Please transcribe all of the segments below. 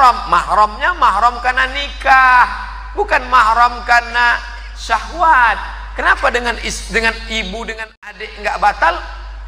mahram. Mahramnya mahram karena nikah bukan mahram karena syahwat. Kenapa dengan is, dengan ibu dengan adik nggak batal?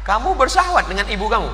Kamu bersahwat dengan ibu kamu.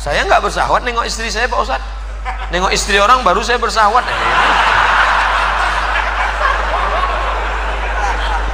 Saya nggak bersahwat nengok istri saya Pak Ustadz. Nengok istri orang baru saya bersahwat.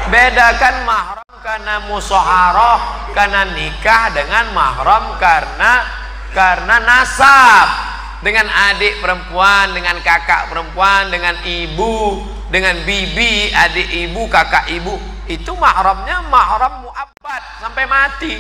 Bedakan mahram karena musoharoh karena nikah dengan mahram karena karena nasab dengan adik perempuan dengan kakak perempuan dengan ibu dengan bibi adik ibu kakak ibu itu mahramnya mahram muabbad sampai mati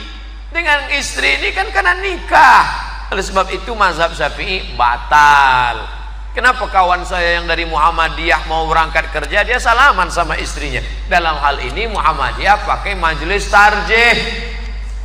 dengan istri ini kan karena nikah oleh sebab itu mazhab syafi'i batal Kenapa kawan saya yang dari Muhammadiyah mau berangkat kerja dia salaman sama istrinya. Dalam hal ini Muhammadiyah pakai majelis tarjih.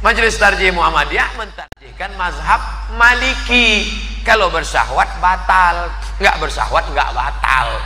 Majelis tarjih Muhammadiyah mentarjihkan mazhab Maliki. Kalau bersahwat batal, nggak bersahwat nggak batal.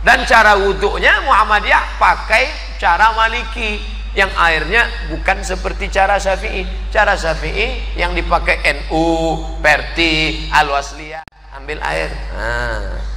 Dan cara wuduknya Muhammadiyah pakai cara Maliki yang airnya bukan seperti cara Syafi'i. Cara Syafi'i yang dipakai NU, Perti, Al-Wasliyah ambil air nah.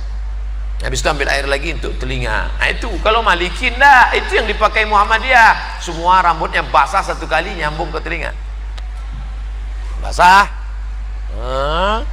Habis itu ambil air lagi untuk telinga. Nah itu kalau maliki enggak itu yang dipakai Muhammadiyah. Semua rambutnya basah satu kali nyambung ke telinga. Basah. Hmm.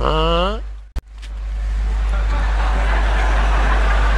Hmm.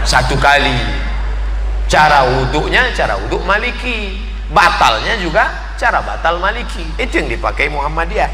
satu kali. Cara wuduknya cara wuduk maliki. Batalnya juga cara batal maliki. Itu yang dipakai Muhammadiyah.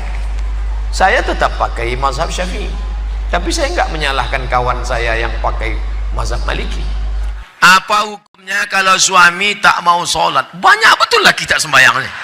Saya tetap pakai mazhab syafi'i tapi saya nggak menyalahkan kawan saya yang pakai mazhab maliki. Apa hukumnya kalau suami tak mau sholat? Banyak betul lah kita sembahyangnya.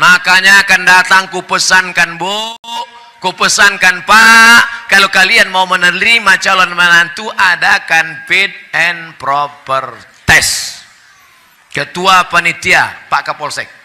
Makanya akan datang ku pesankan bu, ku pesankan pak, kalau kalian mau menerima calon menantu adakan fit and proper test. Ketua panitia Pak Kapolsek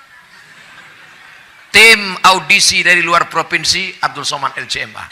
tim audisi dari luar provinsi Abdul Somad LCMA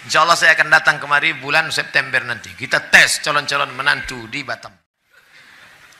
Insya Allah saya akan datang kemari bulan September nanti. Kita tes calon-calon menantu di Batam.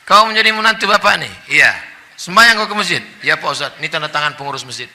Kau menjadi menantu bapak nih? Iya. Sembahyang kau ke masjid? Iya Pak Ustaz ini tanda tangan pengurus masjid.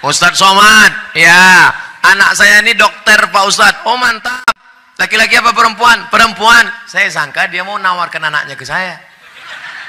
Ustaz Somad. Ya anak saya ini dokter Pak Ustaz oh mantap. Laki-laki apa perempuan? Perempuan. Saya sangka dia mau nawarkan anaknya ke saya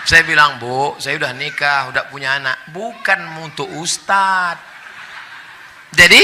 saya bilang, Bu, saya udah nikah, udah punya anak. Bukan untuk ustad. Jadi,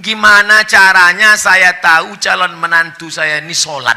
gimana caranya saya tahu calon menantu saya ini sholat?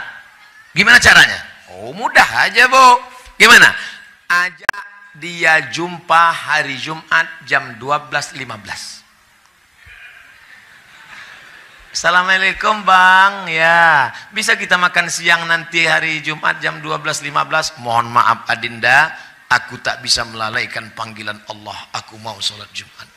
Gimana caranya? Oh, mudah aja, Bu. Gimana? Ajak dia jumpa hari Jumat jam 12.15. Assalamualaikum bang. Ya bisa kita makan siang nanti hari Jumat jam 12.15 mohon maaf Adinda. Aku tak bisa melalaikan panggilan Allah. Aku mau sholat Jumat.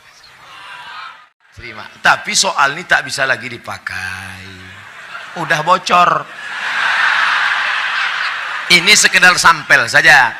Terima. Tapi soal ini tak bisa lagi dipakai. Udah bocor. Ini sekedar sampel saja.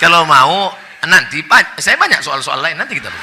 Kalau mau nanti saya banyak soal-soal lain. Nanti kita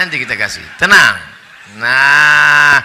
nanti kita kasih. Tenang Nah,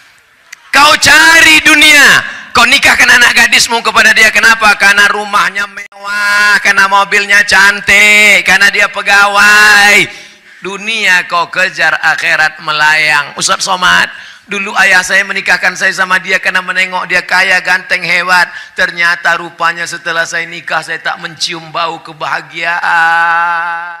kau cari dunia, kau nikahkan anak gadismu kepada dia. Kenapa? Karena rumahnya mewah, karena mobilnya cantik, karena dia pegawai. Dunia kau kejar akhirat melayang. Ustaz Somad, dulu ayah saya menikahkan saya sama dia karena menengok dia kaya, ganteng, hebat. Ternyata rupanya setelah saya nikah saya tak mencium bau kebahagiaan.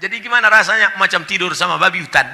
Jadi gimana rasanya? Macam tidur sama babi hutan.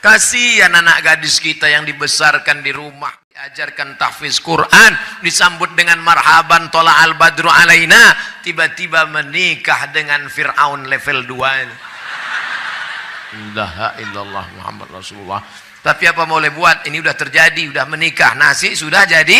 Kasihan anak gadis kita yang dibesarkan di rumah, diajarkan tahfiz Quran, disambut dengan marhaban tola al badru alaina, tiba-tiba menikah dengan Fir'aun level 2 ini. Ilaha illallah Muhammad Rasulullah. Tapi apa boleh buat? Ini sudah terjadi, sudah menikah, nasi sudah jadi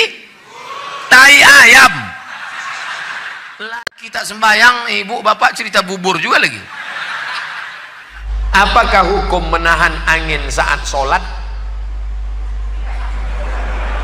tai ayam. Kita sembahyang, ibu bapak cerita bubur juga lagi. Apakah hukum menahan angin saat sholat?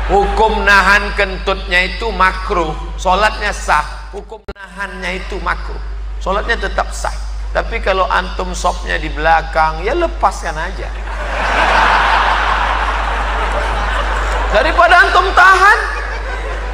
Hukum nahan kentutnya itu makruh, sholatnya sah. Hukum nahannya itu makruh, sholatnya tetap sah. Tapi kalau antum sopnya di belakang, ya lepaskan aja. Daripada antum tahan,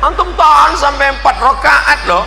antum tahan sampai empat rakaat loh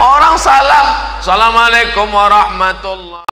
orang salam assalamualaikum warahmatullah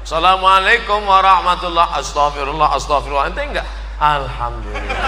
assalamualaikum warahmatullah astagfirullah astagfirullah ente enggak alhamdulillah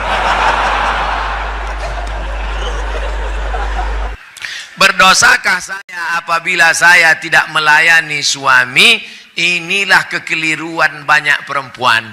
Berdosakah saya apabila saya tidak melayani suami? Inilah kekeliruan banyak perempuan.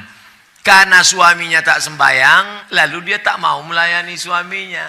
Karena suaminya tak sembayang, lalu dia tak mau melayani suaminya.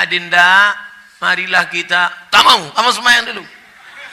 Adinda, marilah kita. Tak mau, kamu sembahyang dulu.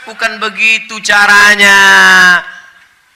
Bukan begitu caranya.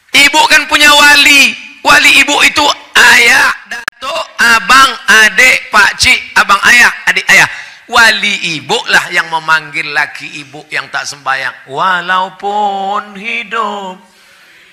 Ibu kan punya wali. Wali ibu itu ayah, datuk, abang, adik, pakcik, abang ayah, adik ayah wali ibu lah yang memanggil laki ibu yang tak sembahyang walaupun hidup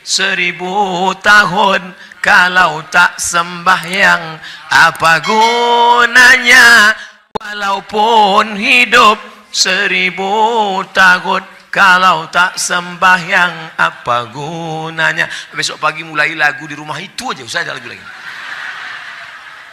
seribu tahun kalau tak sembahyang apa gunanya walaupun hidup seribu tahun kalau tak sembahyang apa gunanya? Besok pagi mulai lagu di rumah itu aja usah ada lagu lagi.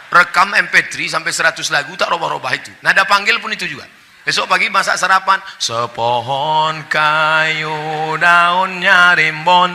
Rekam MP3 sampai 100 lagu tak robah-robah itu. Nada panggil pun itu juga. Besok pagi masak sarapan sepohon kayu daunnya rimbon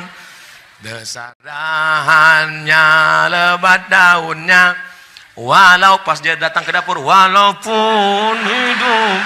besar dahannya lebat daunnya walau pas dia datang ke dapur walaupun hidup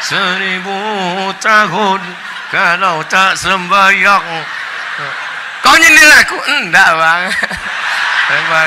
seribu tahun kalau tak sembahyang kau nyindir aku? Enggak bang. Apa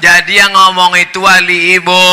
jadi yang ngomong itu wali ibu.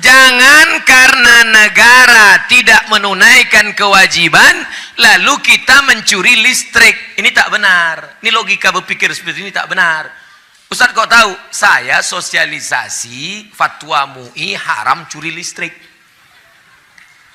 Jangan karena negara tidak menunaikan kewajiban, lalu kita mencuri listrik. Ini tak benar. Ini logika berpikir seperti ini tak benar. Ustaz kau tahu, saya sosialisasi fatwa MUI haram curi listrik.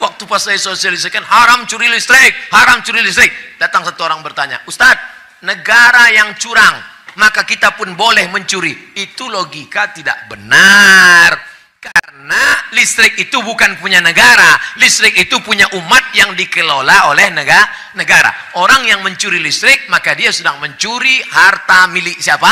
Waktu pas saya sosialisasikan haram curi listrik, haram curi listrik. Datang satu orang bertanya, Ustaz, negara yang curang, maka kita pun boleh mencuri. Itu logika tidak benar. Karena listrik itu bukan punya negara. Listrik itu punya umat yang dikelola oleh negara. Orang yang mencuri listrik, maka dia sedang mencuri harta milik siapa?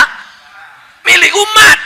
Milik umat.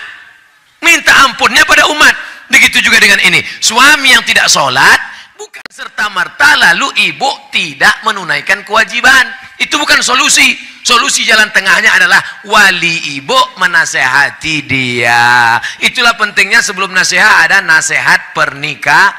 Minta ampunnya pada umat. Begitu juga dengan ini. Suami yang tidak sholat, bukan serta merta lalu ibu tidak menunaikan kewajiban. Itu bukan solusi. Solusi jalan tengahnya adalah wali ibu menasehati dia. Itulah pentingnya sebelum nasihat ada nasihat pernikahan.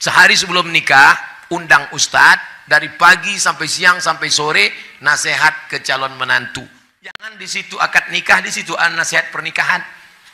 Sehari sebelum nikah, undang ustadz dari pagi sampai siang sampai sore nasihat ke calon menantu. Jangan di situ akad nikah, di situ nasihat pernikahan.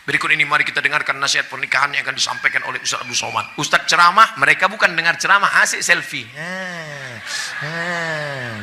Berikut ini mari kita dengarkan nasihat pernikahan yang akan disampaikan oleh Ustaz Abu Somad. Ustaz ceramah, mereka bukan dengar ceramah, asik selfie. Ah, ah,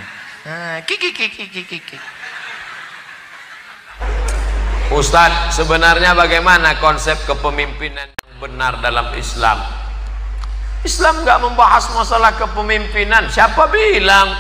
ah, kiki, kiki, kiki, kiki. Ustaz, sebenarnya bagaimana konsep kepemimpinan yang benar dalam Islam? Islam nggak membahas masalah kepemimpinan. Siapa bilang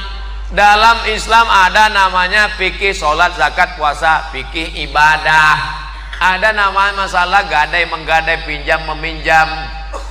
dalam Islam ada namanya fikih, sholat, zakat, puasa, fikih, ibadah ada nama masalah gadai menggadai pinjam meminjam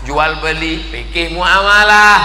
jual beli fikih muamalah.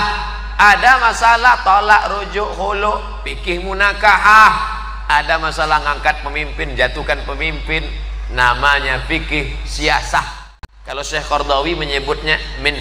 Ada masalah tolak rujuk hulu fikih munakahah. Ada masalah ngangkat pemimpin jatuhkan pemimpin. Namanya fikih siasah. Kalau Syekh Qardawi menyebutnya min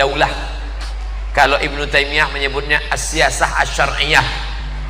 daulah. Kalau Ibnu Taimiyah menyebutnya as-siasah asy-syar'iyyah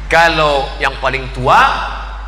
kalau yang paling tua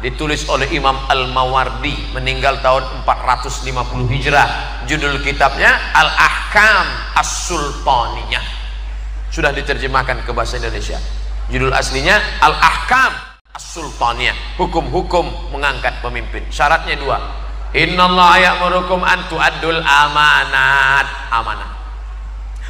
ditulis oleh Imam Al-Mawardi meninggal tahun 450 Hijrah. Judul kitabnya Al-Ahkam As-Sultaniyah. Sudah diterjemahkan ke bahasa Indonesia. Judul aslinya Al-Ahkam As-Sultaniyah. Hukum-hukum mengangkat pemimpin. Syaratnya dua. Innallaha ya'murukum an tu'addul amanat. Amanah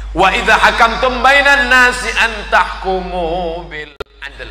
wa idza hakamtum bainan nasi an tahkumu bil adl.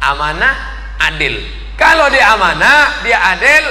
Amanah adil kalau dia amanah, dia adil,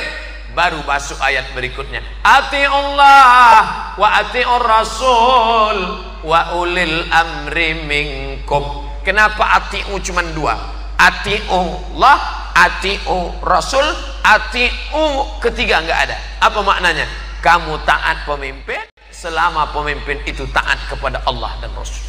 baru masuk ayat berikutnya. Ati Allah wa ati Rasul wa ulil amri minkum. Kenapa ati'u cuma dua? Ati'u Allah, ati'u Rasul, ati'u ketiga enggak ada. Apa maknanya? Kamu taat pemimpin selama pemimpin itu taat kepada Allah dan Rasul.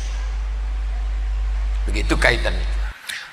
Begitu kaitannya.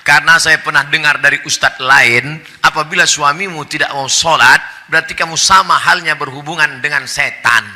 Karena saya pernah dengar dari ustadz lain, apabila suamimu tidak mau sholat, berarti kamu sama halnya berhubungan dengan setan.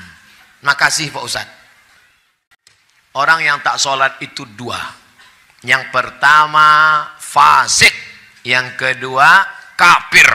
Makasih Pak Ustadz. Orang yang tak sholat itu dua. Yang pertama fasik, yang kedua kafir.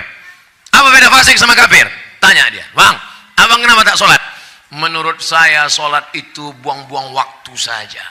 Apa beda fasik sama kafir? Tanya dia, bang, abang kenapa tak sholat? Menurut saya sholat itu buang-buang waktu saja.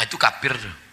Nah, itu kafir tuh.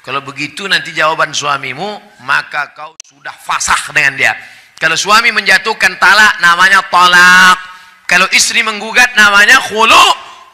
Kalau begitu nanti jawaban suamimu, maka kau sudah fasah dengan dia. Kalau suami menjatuhkan talak, namanya talak. Kalau istri menggugat, namanya khulu.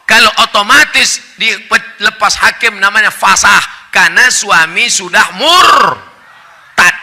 Kalau otomatis dilepas hakim, namanya fasah. Karena suami sudah murtad.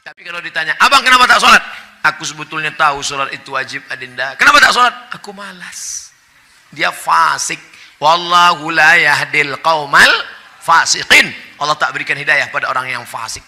Tapi kalau ditanya, abang kenapa tak sholat? Aku sebetulnya tahu sholat itu wajib adinda. Kenapa tak sholat? Aku malas. Dia fasik. Wallahu la yahdil qawmal fasiqin Allah tak berikan hidayah pada orang yang fasik.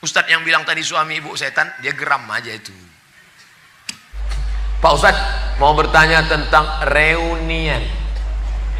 Ustadz yang bilang tadi suami ibu setan, dia geram aja itu. Pak Ustadz mau bertanya tentang reunian.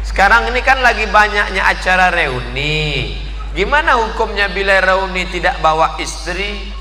Sekarang ini kan lagi banyaknya acara reuni. Gimana hukumnya bila reuni tidak bawa istri?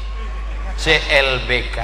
CLBK.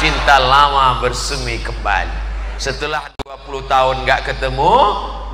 Cinta lama bersemi kembali. Setelah 20 tahun nggak ketemu,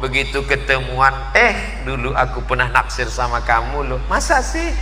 begitu ketemuan eh dulu aku pernah naksir sama kamu loh. Masa sih?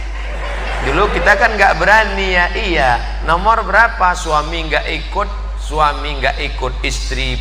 Dulu kita kan nggak berani ya. Iya nomor berapa? Suami nggak ikut suami nggak ikut istri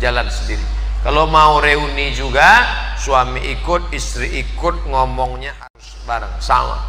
jalan sendiri. Kalau mau reuni juga suami ikut istri ikut ngomongnya harus bareng. Sama.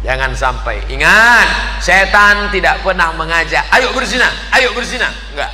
Jangan sampai. Ingat setan tidak pernah mengajak ayo berzina ayo berzina enggak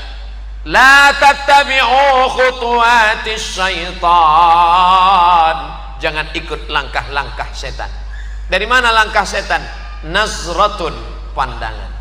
La tattabi'u khutuwati syaitan. Jangan ikut langkah-langkah setan. Dari mana langkah setan? Nazratun pandangan.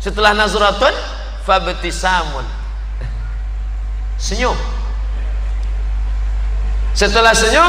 Setelah nazratun fabtisamun. Senyum. Setelah senyum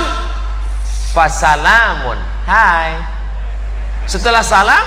fasalamun. Hai. Setelah salam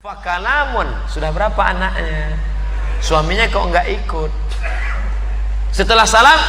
fakalamun. Sudah berapa anaknya? Suaminya kok enggak ikut? setelah salam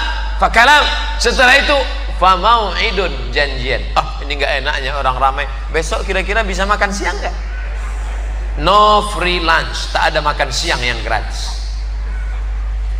fakalam. Setelah itu idun janjian. Oh ini nggak enaknya orang ramai. Besok kira-kira bisa makan siang nggak? No free lunch. Tak ada makan siang yang gratis.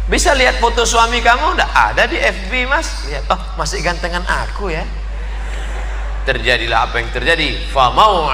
Bisa lihat foto suami kamu? Udah ada di FB mas. Lihat. Oh masih gantengan aku ya. Terjadilah apa yang terjadi.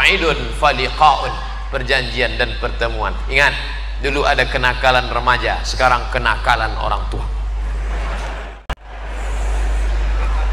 Idun faliqaun. Perjanjian dan pertemuan. Ingat dulu ada kenakalan remaja sekarang kenakalan orang tua.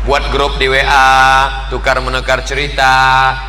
Buat grup di WA tukar menukar cerita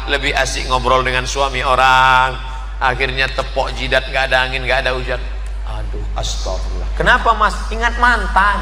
lebih asik ngobrol dengan suami orang. Akhirnya tepok jidat nggak ada angin nggak ada hujan. Aduh astagfirullah. Kenapa mas? Ingat mantan.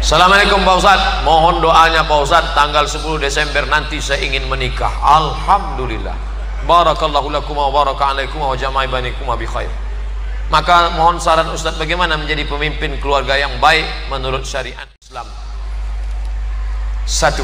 Assalamualaikum Pak Ustadz mohon doanya Pak Ustadz tanggal 10 Desember nanti saya ingin menikah. Alhamdulillah Barakallahu lakum wa baraka alaikum wa jama'i banikum bi khair maka mohon saran Ustadz bagaimana menjadi pemimpin keluarga yang baik menurut syariat Islam. Satu,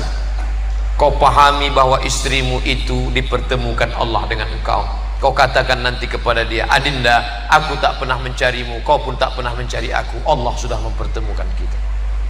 kau pahami bahwa istrimu itu dipertemukan Allah dengan engkau. Kau katakan nanti kepada dia, Adinda, aku tak pernah mencarimu, kau pun tak pernah mencari aku. Allah sudah mempertemukan kita.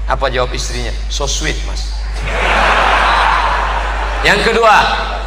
Apa jawab istrinya? So sweet, mas. Yang kedua,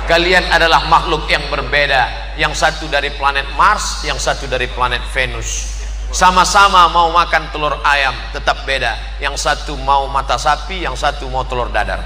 kalian adalah makhluk yang berbeda. Yang satu dari planet Mars yang satu dari planet Venus. Sama-sama mau makan telur ayam tetap beda. Yang satu mau mata sapi yang satu mau telur dadar.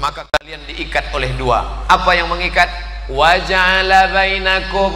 Maka kalian diikat oleh dua. Apa yang mengikat? Waja'ala bainakum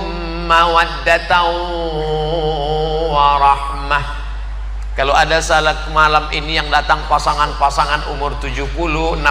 mawaddatan warahmah kalau ada salat malam ini yang datang pasangan-pasangan umur 70 60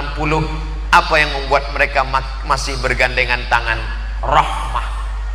apa yang membuat mereka masih bergandengan tangan? Rahmah.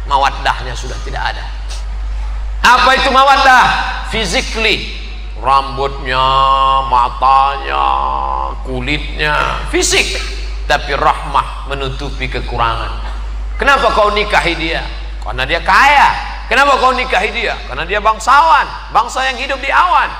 Mawaddahnya sudah tidak ada. Apa itu mawaddah? Physically rambutnya matanya kulitnya. Fisik. Tapi rahmah menutupi kekurangan. Kenapa kau nikahi dia? Karena dia kaya. Kenapa kau nikahi dia? Karena dia bangsawan. Bangsa yang hidup di awan.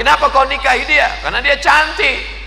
Kenapa kau nikahi dia? Karena dia cantik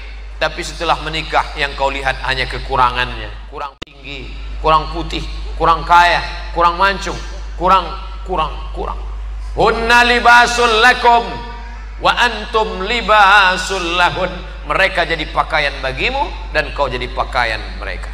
tapi setelah menikah yang kau lihat hanya kekurangannya. Kurang tinggi kurang putih, kurang kaya, kurang mancung, kurang kurang kurang. Hunna libasul lakum. wa antum libasul lahun. Mereka jadi pakaian bagimu dan kau jadi pakaian mereka.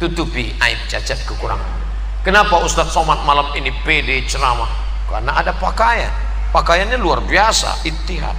Tutupi aib cacat kekurangan. Kenapa Ustadz Somad malam ini pede ceramah? Karena ada pakaian. Pakaiannya luar biasa ittihad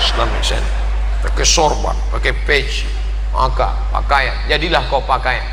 Islamic Center pakai sorban pakai peci maka pakaian. Jadilah kau pakaian.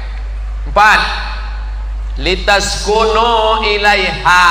Empat. Litas kuno ilaiha.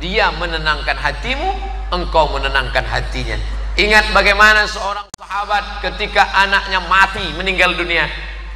Dia menenangkan hatimu engkau menenangkan hatinya. Ingat bagaimana seorang sahabat ketika anaknya mati meninggal dunia.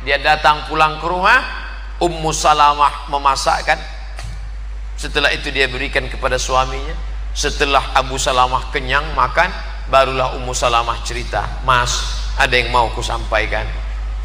Dia datang pulang ke rumah Ummu Salamah memasakkan. Setelah itu dia berikan kepada suaminya. Setelah Abu Salamah kenyang makan barulah Ummu Salamah cerita mas ada yang mau ku sampaikan?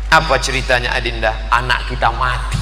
Apa ceritanya Adinda? Anak kita mati.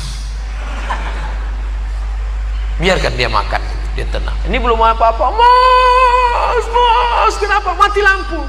Biarkan dia makan dia tenang. Ini belum apa-apa. Mas mas kenapa? Mati lampu.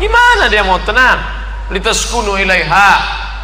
Gimana dia mau tenang? Litaskunu ilaiha.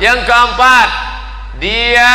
Yang keempat dia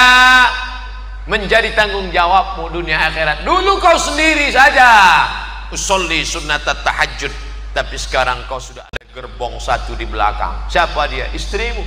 menjadi tanggung jawabmu dunia akhirat. Dulu kau sendiri saja usolli sunnat tahajud tapi sekarang kau sudah ada gerbong satu di belakang. Siapa dia? Istrimu.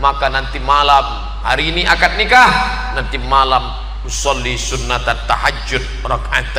Maka nanti malam hari ini akad nikah. Nanti malam usolli sunnat tahajud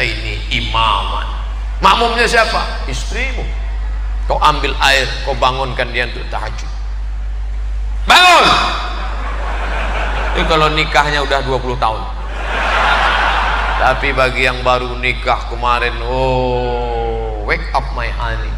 ini imaman. Makmumnya siapa? Istrimu. Kau ambil air kau bangunkan dia untuk tahajud. Bangun! Ini kalau nikahnya udah 20 tahun tapi bagi yang baru nikah kemarin oh wake up my honey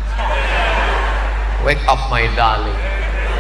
wake up my darling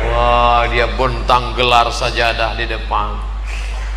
Wah, dia bontang gelar sajadah di depan.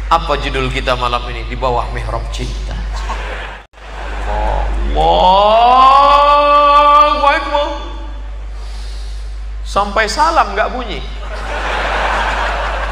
Apa judul kita malam ini? Di bawah mihrab cinta. Allahu Akbar. Sampai salam nggak bunyi.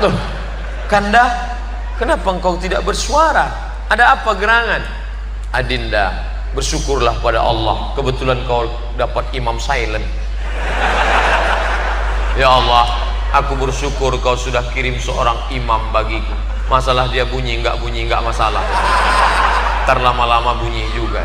Loh, Kanda, kenapa engkau tidak bersuara? Ada apa gerangan? Adinda, bersyukurlah pada Allah. Kebetulan kau dapat imam silent. Ya Allah, aku bersyukur kau sudah kirim seorang imam bagiku masalah dia bunyi enggak bunyi enggak masalah terlama-lama bunyi juga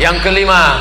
yang kelima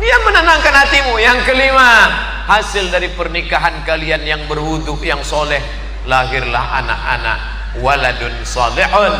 dia menenangkan hatimu yang kelima hasil dari pernikahan kalian yang berwudhu yang soleh lahirlah anak-anak waladun solehun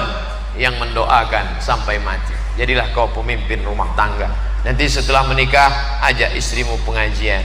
yang mendoakan sampai mati. Jadilah kau pemimpin rumah tangga. Nanti setelah menikah ajak istrimu pengajian.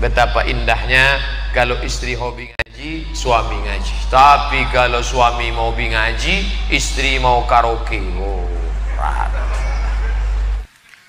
Betapa indahnya kalau istri hobi ngaji suami ngaji. Tapi kalau suami mau ngaji istri mau karaoke. Oh,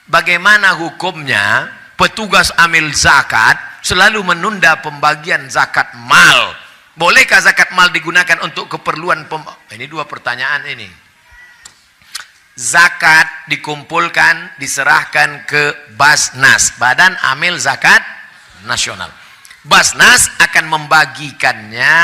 bagaimana hukumnya petugas amil zakat selalu menunda pembagian zakat mal bolehkah zakat mal digunakan untuk keperluan pem ini dua pertanyaan ini zakat dikumpulkan diserahkan ke Basnas Badan Amil Zakat nasional. Basnas akan membagikannya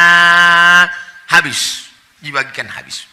habis, dibagikan habis.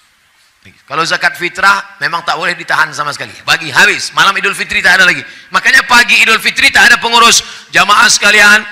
Kalau zakat fitrah memang tak boleh ditahan sama sekali. Bagi habis, malam Idul Fitri tak ada lagi. Makanya pagi Idul Fitri tak ada pengurus. Jamaah sekalian,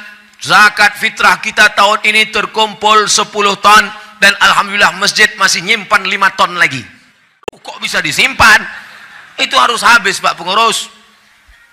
zakat fitrah kita tahun ini terkumpul 10 ton dan alhamdulillah masjid masih nyimpan 5 ton lagi. Kok bisa disimpan? Itu harus habis Pak pengurus.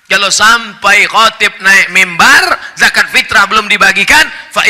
Kalau sampai khotib naik mimbar, zakat fitrah belum dibagikan, fa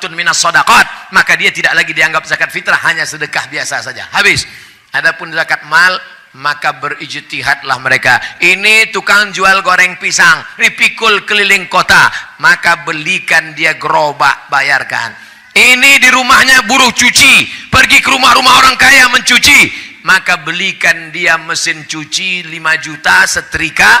minas sadaqat, maka dia tidak lagi dianggap zakat fitrah, hanya sedekah biasa saja. Habis. Adapun zakat mal, maka berijtihadlah mereka. Ini tukang jual goreng pisang, dipikul keliling kota, maka belikan dia gerobak, bayarkan. Ini di rumahnya buruh cuci, pergi ke rumah-rumah orang kaya mencuci, maka belikan dia mesin cuci 5 juta setrika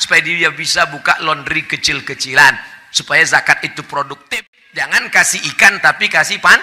supaya dia bisa buka laundry kecil-kecilan. Supaya zakat itu produktif. Jangan kasih ikan tapi kasih pan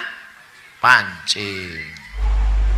pancing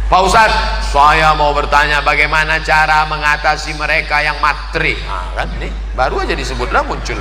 Pak Ustadz saya mau bertanya bagaimana cara mengatasi mereka yang matri nah, kan? Ini baru aja disebutlah muncul.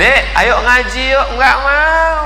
Dek ayo ngaji yuk nggak mau.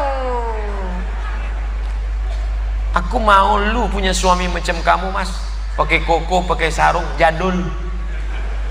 Aku mau lu punya suami macam kamu mas. Pakai koko pakai sarung jadul.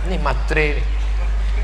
Ini matre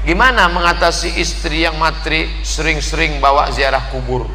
gimana mengatasi istri yang matri sering-sering bawa ziarah kubur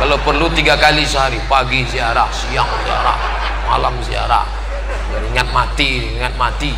kalau perlu tiga kali sehari pagi ziarah siang ziarah malam ziarah. Ingat mati ingat mati.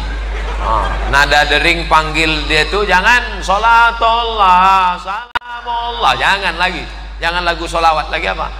Oh, nada dering panggil dia tuh jangan sholatullah salamullah. Jangan lagi. Jangan lagu sholawat lagi apa?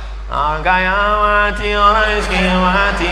Kaya mati orang mati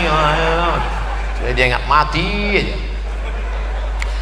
jadi dia ingat mati aja.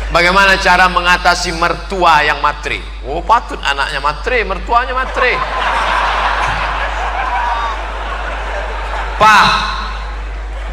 Bagaimana cara mengatasi mertua yang matre? Oh patut anaknya matre, mertuanya matre. Pak,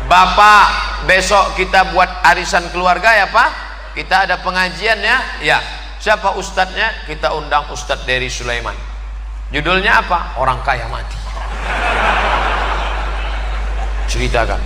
Bapak, besok kita buat arisan keluarga ya Pak? Kita ada pengajian ya? Ya. Siapa ustadznya? Kita undang Ustadz dari Sulaiman. Judulnya apa? Orang kaya mati. Ceritakan.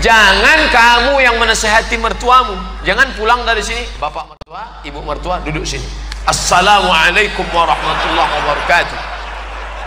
Jangan kamu yang menasehati mertuamu. Jangan pulang dari sini, bapak mertua, ibu mertua duduk sini. Assalamualaikum warahmatullahi wabarakatuh.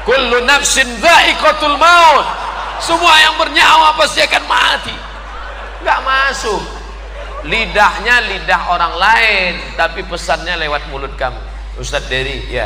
Kullu nafsin dha'iqatul maut. Semua yang bernyawa pasti akan mati. Enggak masuk. Lidahnya lidah orang lain, tapi pesannya lewat mulut kamu. Ustadz Dery, ya,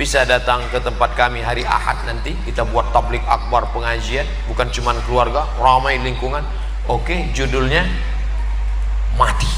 bisa datang ke tempat kami hari Ahad nanti kita buat tablik akbar pengajian bukan cuma keluarga ramai lingkungan Oke, judulnya mati.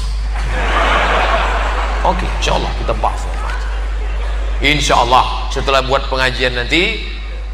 Oke, insya Allah kita bahas. Insya Allah setelah buat pengajian nanti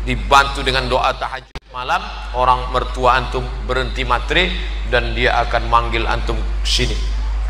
dibantu dengan doa tahajud malam orang mertua antum berhenti materi dan dia akan manggil antum sini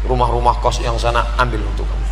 rumah-rumah kos yang sana ambil untuk kamu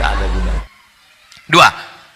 tak ada guna dua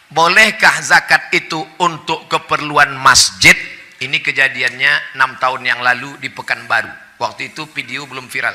bolehkah zakat itu untuk keperluan masjid ini kejadiannya enam tahun yang lalu di Pekanbaru. Waktu itu video belum viral.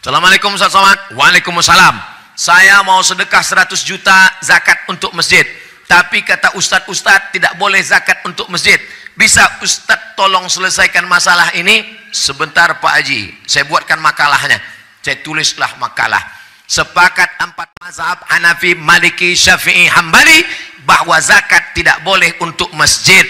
Assalamualaikum Ustaz Somad. Waalaikumsalam. Saya mau sedekah 100 juta zakat untuk masjid. Tapi kata Ustadz-Ustadz tidak boleh zakat untuk masjid. Bisa Ustadz tolong selesaikan masalah ini? Sebentar Pak Haji. Saya buatkan makalahnya. Saya tulislah makalah. Sepakat empat mazhab Hanafi, Maliki, Syafi'i, Hambali bahwa zakat tidak boleh untuk masjid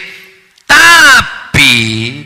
tapi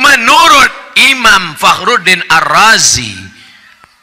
menurut Imam Fakhruddin Ar-Razi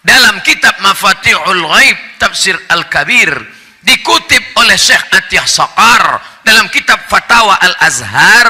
dalam kitab Mafatihul Ghaib Tafsir Al-Kabir dikutip oleh Syekh Atiyah Saqar dalam kitab Fatawa Al-Azhar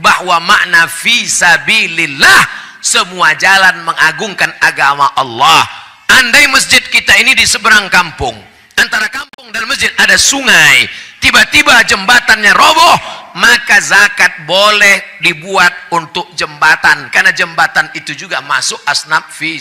bahwa makna fi sabilillah semua jalan mengagungkan agama Allah. Andai masjid kita ini di seberang kampung antara kampung dan masjid ada sungai tiba-tiba jembatannya roboh maka zakat boleh dibuat untuk jembatan. Karena jembatan itu juga masuk asnaf fi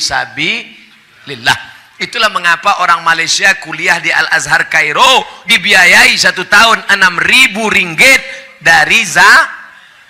lillah itulah mengapa orang Malaysia kuliah di Al-Azhar Kairo dibiayai satu tahun 6000 ringgit dari za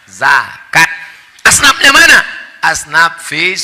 zakat. Asnafnya mana? Asnaf fi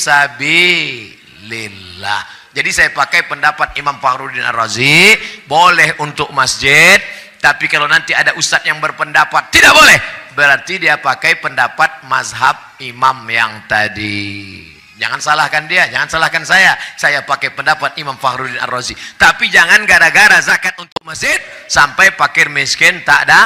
lillah jadi saya pakai pendapat Imam Fakhruddin Ar-Razi boleh untuk masjid tapi kalau nanti ada ustadz yang berpendapat tidak boleh, berarti dia pakai pendapat mazhab imam yang tadi. Jangan salahkan dia, jangan salahkan saya. Saya pakai pendapat Imam Fakhruddin Ar-Razi. Tapi jangan gara-gara zakat untuk masjid sampai fakir miskin tak ada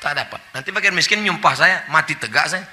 tak dapat. Nanti fakir miskin nyumpah saya, mati tegak saya.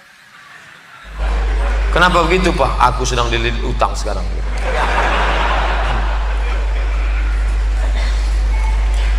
Kenapa begitu, Pak? Aku sedang dililit utang sekarang.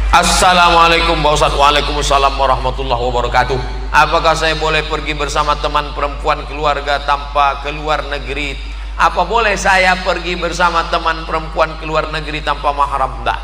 Assalamualaikum Waalaikumsalam warahmatullahi wabarakatuh. Apakah saya boleh pergi bersama teman perempuan keluarga tanpa keluar negeri? Apa boleh saya pergi bersama teman perempuan keluar negeri tanpa mahram? Tak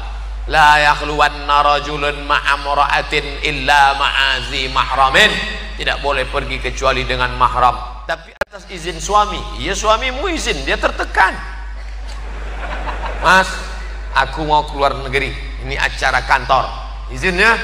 La yakhluwanna rajulun ma'amra'atin illa ma'azi mahramin. Tidak boleh pergi kecuali dengan mahram. Tapi atas izin suami. Ya suamimu izin, dia tertekan. Mas, aku mau keluar negeri ini acara kantor. Izinnya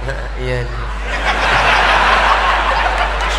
iya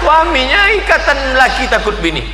suaminya ikatan laki takut bini.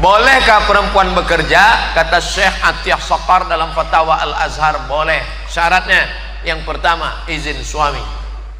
Bolehkah perempuan bekerja? Kata Syekh Atiyah Saqar dalam fatwa Al-Azhar boleh. Syaratnya yang pertama izin suami.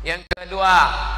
Yang kedua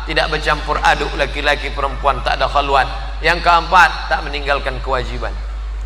tidak bercampur aduk laki-laki perempuan tak ada khaluan. Yang keempat tak meninggalkan kewajiban.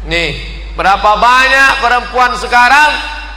Nih berapa banyak perempuan sekarang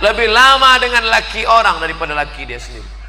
lebih lama dengan laki orang daripada laki dia sendiri?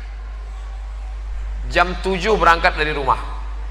Jam 7 berangkat dari rumah.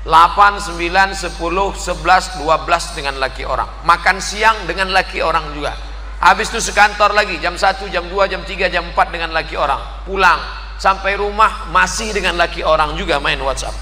8, 9, 10, 11, 12 dengan laki orang. Makan siang dengan laki orang juga. Habis itu sekantor lagi. Jam 1, jam 2, jam 3, jam 4 dengan laki orang. Pulang. Sampai rumah masih dengan laki orang juga main whatsapp.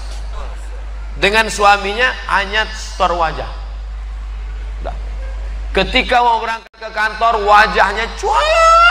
Dengan suaminya hanya setor wajah. Ketika mau berangkat ke kantor wajahnya cantik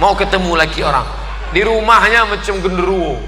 mau ketemu lagi orang. Di rumahnya macam genderuwo.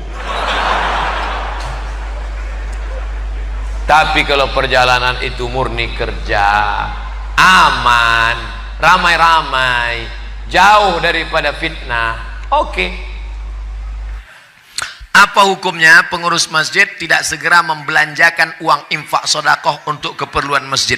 Tapi kalau perjalanan itu murni kerja aman ramai-ramai jauh daripada fitnah oke. okay. Apa hukumnya pengurus masjid tidak segera membelanjakan uang infak sodakoh untuk keperluan masjid?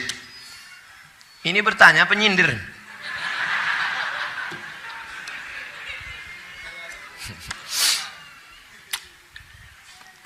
Ini bertanya penyindir.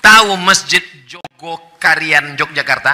Tahu masjid Jogokarian Yogyakarta?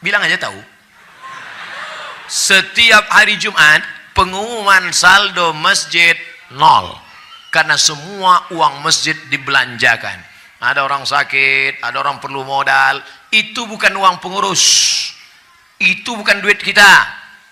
Bilang aja tahu. Setiap hari Jumat pengumuman saldo masjid nol karena semua uang masjid dibelanjakan. Ada orang sakit ada orang perlu modal. Itu bukan uang pengurus. Itu bukan duit kita.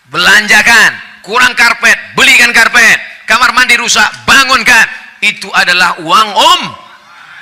Belanjakan. Kurang karpet belikan karpet. Kamar mandi rusak bangunkan. Itu adalah uang om.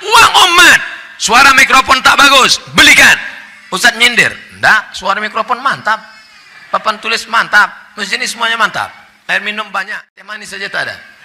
Uang umat suara mikrofon tak bagus belikan. Ustaz nyindir. Enggak suara mikrofon mantap. Papan tulis mantap. Masjid ini semuanya mantap. Air minum banyak. Teh manis saja tak ada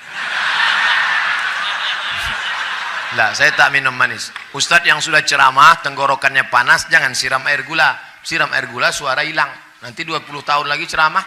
Lah, saya tak minum manis. Ustadz yang sudah ceramah, tenggorokannya panas, jangan siram air gula. Siram air gula, suara hilang. Nanti 20 tahun lagi ceramah.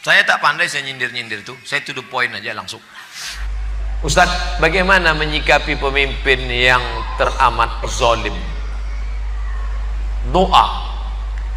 Saya tak pandai saya nyindir-nyindir tuh. Saya to the point aja langsung. Ustadz, bagaimana menyikapi pemimpin yang teramat zalim? Doa.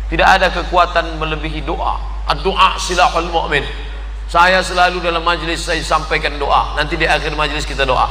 Tidak ada kekuatan melebihi doa. Doa silahul mu'min. Saya selalu dalam majlis saya sampaikan doa. Nanti di akhir majlis kita doa.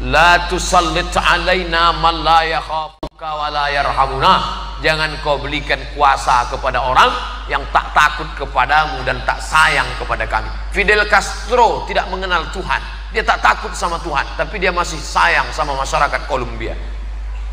La tusallit alaina man la yakhafuka wa la yarhamuna. Jangan kau belikan kuasa kepada orang yang tak takut kepadamu dan tak sayang kepada kami. Fidel Castro tidak mengenal Tuhan. Dia tak takut sama Tuhan, tapi dia masih sayang sama masyarakat Kolombia.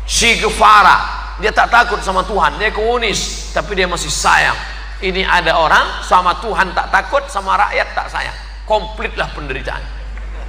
Guevara, dia tak takut sama Tuhan, dia komunis, tapi dia masih sayang ini ada orang sama Tuhan tak takut sama rakyat tak sayang. Komplitlah penderitaan.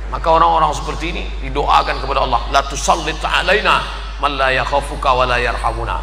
Maka orang-orang seperti ini didoakan kepada Allah. La tusallit alaina man la yakhafuka wa la yarhamuna.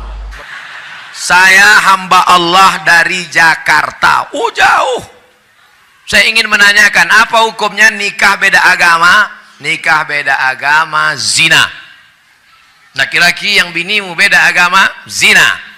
Saya hamba Allah dari Jakarta. Oh jauh. Saya ingin menanyakan apa hukumnya nikah beda agama? Nikah beda agama zina. Laki-laki yang binimu beda agama zina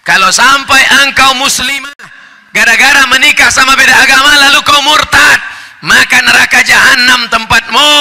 kalau sampai engkau muslimah gara-gara menikah sama beda agama lalu kau murtad, maka neraka jahanam tempatmu.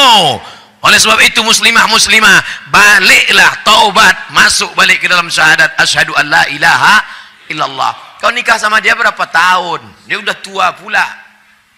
Oleh sebab itu muslimah muslimah baliklah taubat masuk balik ke dalam syahadat asyhadu an la ilaha illallah. Kau nikah sama dia berapa tahun? Dia udah tua pula.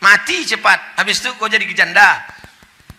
Mati cepat. Habis itu kau jadi kejanda.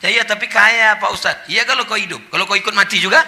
Ya iya tapi kaya Pak Ustaz. Iya kalau kau hidup. Kalau kau ikut mati juga.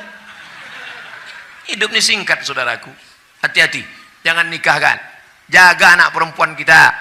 Hidup ini singkat saudaraku. Hati-hati, jangan nikahkan. Jaga anak perempuan kita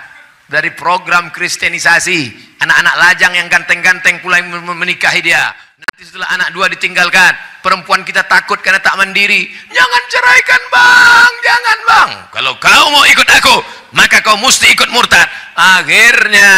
dari program kristenisasi. Anak-anak lajang yang ganteng-ganteng pula menikahi dia. Nanti setelah anak dua ditinggalkan, perempuan kita takut karena tak mandiri. Jangan ceraikan bang, jangan bang. Kalau kau mau ikut aku, maka kau mesti ikut murtad. Akhirnya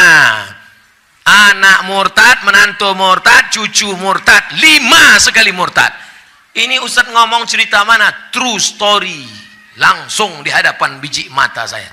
anak murtad, menantu murtad, cucu murtad, lima sekali murtad. Ini Ustadz ngomong cerita mana? True story langsung di hadapan biji mata saya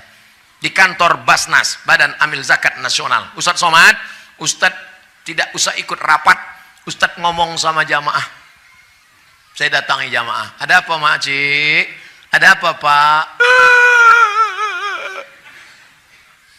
di kantor Basnas Badan Amil Zakat Nasional Ustadz Somad Ustadz tidak usah ikut rapat Ustadz ngomong sama jamaah saya datangi jamaah ada apa makcik ada apa pak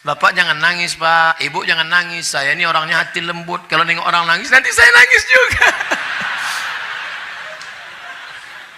Bapak jangan nangis pak, ibu jangan nangis. Saya ini orangnya hati lembut. Kalau nengok orang nangis, nanti saya nangis juga.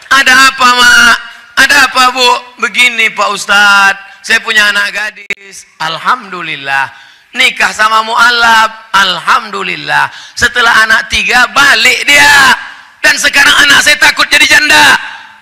Ada apa mak? Ada apa bu? Begini Pak Ustadz, saya punya anak gadis. Alhamdulillah. Nikah sama mu'alaf. Alhamdulillah. Setelah anak tiga, balik dia. Dan sekarang anak saya takut jadi janda.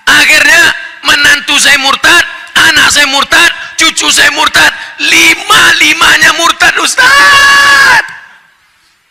Akhirnya menantu saya murtad, anak saya murtad, cucu saya murtad. Lima-limanya murtad Ustadz.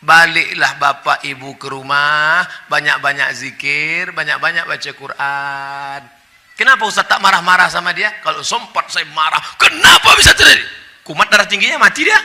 Baliklah bapak ibu ke rumah, banyak-banyak zikir, banyak-banyak baca Quran. Kenapa Ustaz tak marah-marah sama dia? Kalau sempat saya marah, kenapa bisa terjadi? Kumat darah tingginya mati dia.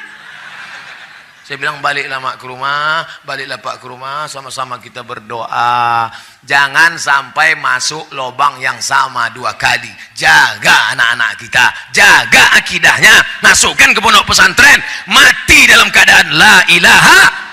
Saya bilang baliklah mak ke rumah, baliklah pak ke rumah, sama-sama kita berdoa. Jangan sampai masuk lubang yang sama dua kali. Jaga anak-anak kita, jaga akidahnya, masukkan ke pondok pesantren, mati dalam keadaan la ilaha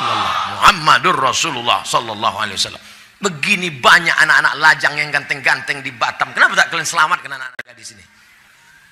illallah Muhammadur Rasulullah sallallahu alaihi wasallam. Begini banyak anak-anak lajang yang ganteng-ganteng di Batam. Kenapa tak kalian selamatkan anak-anak di sini?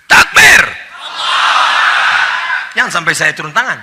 Takbir! Jangan sampai saya turun tangan.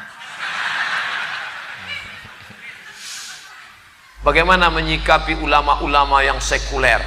Bagaimana menyikapi ulama-ulama yang sekuler?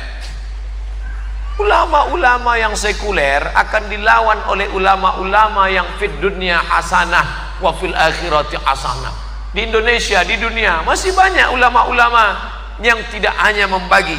Ulama-ulama yang sekuler akan dilawan oleh ulama-ulama yang fit dunia hasanah wa fil akhirati hasanah. Di Indonesia, di dunia masih banyak ulama-ulama yang tidak hanya membagi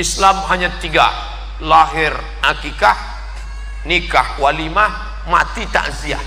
Islam hanya tiga lahir akikah nikah walimah mati takziah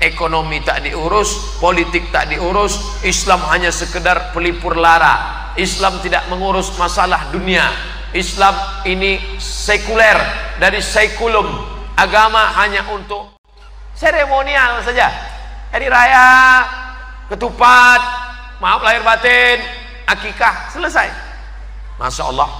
ekonomi tak diurus, politik tak diurus, Islam hanya sekedar pelipur lara. Islam tidak mengurus masalah dunia. Islam ini sekuler dari sekulum. Agama hanya untuk seremonial saja. Hari raya, ketupat, maaf lahir batin, akikah, selesai. Masya Allah,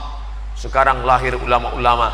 sekarang lahir ulama-ulama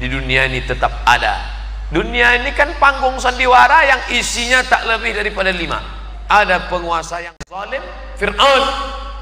di dunia ini tetap ada Dunia ini kan panggung sandiwara yang isinya tak lebih daripada lima. Ada penguasa yang zalim, Fir'aun.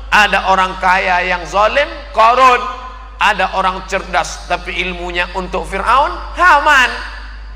Ada orang kaya yang zalim, Korun. Ada orang cerdas tapi ilmunya untuk Fir'aun, Haman.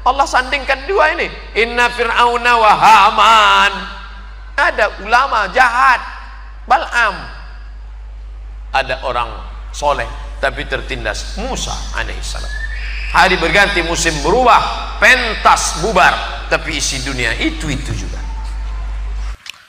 Allah sandingkan dua ini. Inna Fir'auna wa Haman. Ada ulama jahat, Bal'am. Ada orang soleh tapi tertindas, Musa alaihissalam hari berganti musim berubah pentas bubar tapi isi dunia itu-itu juga.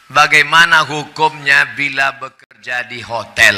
Bagaimana hukumnya bila bekerja di hotel?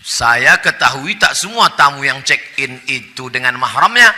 Saya ketahui tak semua tamu yang check in itu dengan mahramnya.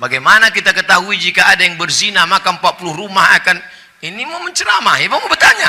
Bagaimana kita ketahui jika ada yang berzina maka 40 rumah akan ini mau menceramahi mau bertanya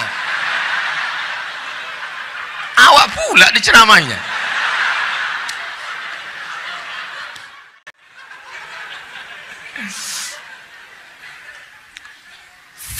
awak pula diceramahnya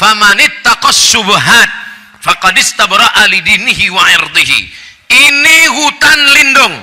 famanittaqas subhat faqad istabra'a lidinihi wa irdihi. Ini hutan lindung.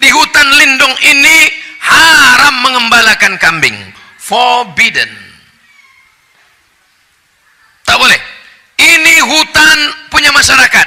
Di hutan lindung ini haram mengembalakan kambing. Forbidden. Tak boleh. Ini hutan punya masyarakat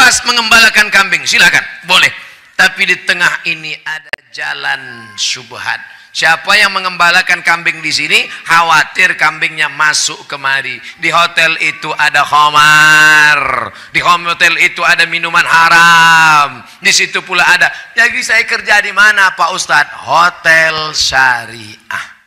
bebas mengembalakan kambing silakan boleh tapi di tengah ini ada jalan subhat Siapa yang mengembalakan kambing di sini khawatir kambingnya masuk kemari. Di hotel itu ada khamar. Di hotel itu ada minuman haram. Di situ pula ada. Jadi saya kerja di mana Pak Ustadz? Hotel syariah.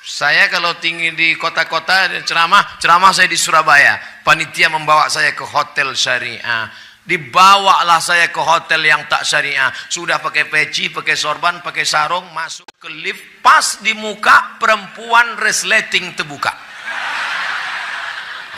Saya kalau tinggi di kota-kota ceramah, ceramah saya di Surabaya. Panitia membawa saya ke hotel syariah Dibawalah saya ke hotel yang tak syariah. Sudah pakai peci, pakai sorban, pakai sarung, masuk ke lift. Pas di muka perempuan resleting terbuka.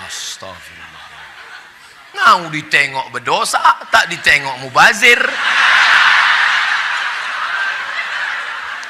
Astagfirullah. Ngau ditengok berdosa, tak ditengok mubazir.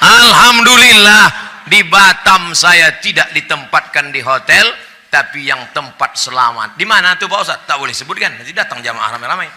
Alhamdulillah di Batam saya tidak ditempatkan di hotel tapi yang tempat selamat. Di mana tuh Pak Ustaz? Tak boleh sebutkan, nanti datang jamaah ramai-ramai.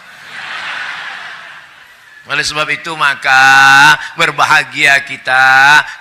Oleh sebab itu maka berbahagia kita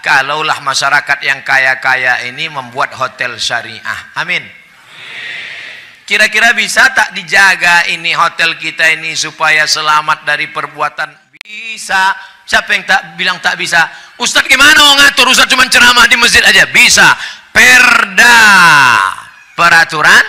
kalaulah masyarakat yang kaya-kaya ini membuat hotel syariah. Amin. Kira-kira bisa tak dijaga ini hotel kita ini supaya selamat dari perbuatan? Bisa. Siapa yang tak bilang tak bisa? Ustadz gimana mau ngatur? Ustadz cuma ceramah di masjid aja. Bisa. Perda peraturan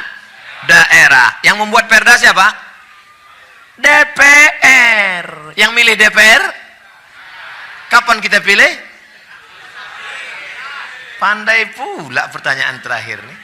daerah. Yang membuat perda siapa? DPR. Yang milih DPR? Kapan kita pilih? Pandai pula pertanyaan terakhir nih.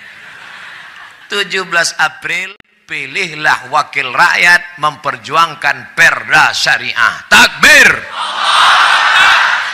17 April pilihlah wakil rakyat memperjuangkan perda syariah. Takbir.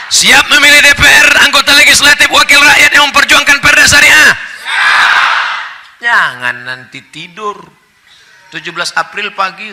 Siap memilih DPR, anggota legislatif, wakil rakyat yang memperjuangkan perda syariah. Jangan nanti tidur. 17 April pagi.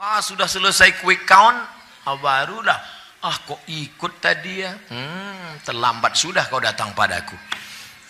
Ah, sudah selesai quick count. Ah, barulah. Ah, kok ikut tadi ya? Hmm, terlambat sudah kau datang padaku.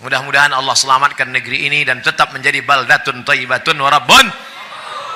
Mudah-mudahan Allah selamatkan negeri ini dan tetap menjadi baldatun thayyibatun wa rabbun.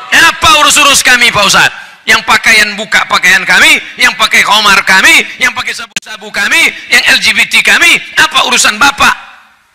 Apa urus-urus kami Pak Ustaz? Yang pakaian buka pakaian kami yang pakai komar kami yang pakai sabu-sabu kami yang LGBT kami apa urusan Bapak?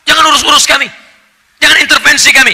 Jangan urus-urus kami. Jangan intervensi kami.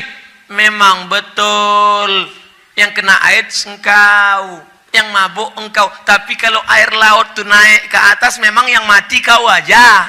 Memang betul. Yang kena AIDS engkau. Yang mabuk engkau. Tapi kalau air laut tuh naik ke atas memang yang mati kau aja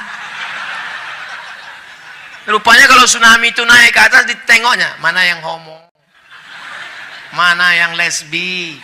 rupanya kalau tsunami itu naik ke atas ditengoknya mana yang homo mana yang lesbi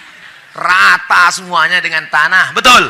rata semuanya dengan tanah betul?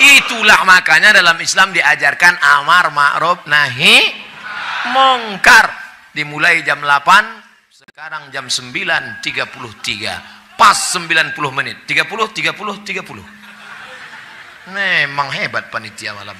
Itulah makanya dalam Islam diajarkan amar ma'ruf nahi mungkar. Dimulai jam 8 sekarang jam 9.33 pas 90 menit. 30 30 30 memang hebat panitia malam.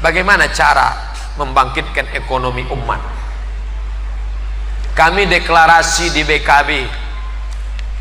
Bagaimana cara membangkitkan ekonomi umat. Kami deklarasi di BKB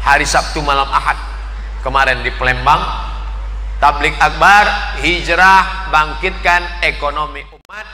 hari Sabtu malam Ahad kemarin di Palembang tablik akbar hijrah bangkitkan ekonomi umat.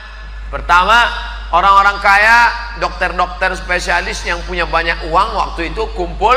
Pertama orang-orang kaya dokter-dokter spesialis yang punya banyak uang waktu itu kumpul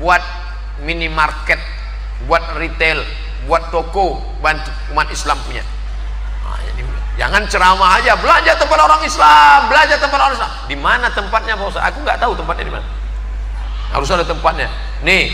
buat minimarket buat retail buat toko bantu umat Islam punya. Nah, jadi, jangan ceramah aja belanja tempat orang Islam belanja tempat orang Islam. Di mana tempatnya Pak aku nggak tahu tempatnya di mana. Harus ada tempatnya. Nih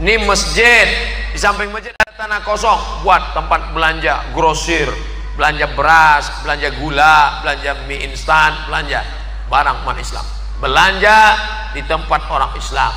ini masjid. Di samping masjid ada tanah kosong. Buat tempat belanja grosir belanja beras belanja gula belanja mie instan belanja barang umat Islam. Belanja di tempat orang Islam.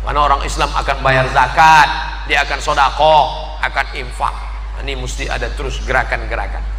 Karena orang Islam akan bayar zakat dia akan sodako akan infak. Ini mesti ada terus gerakan-gerakan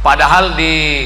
padahal di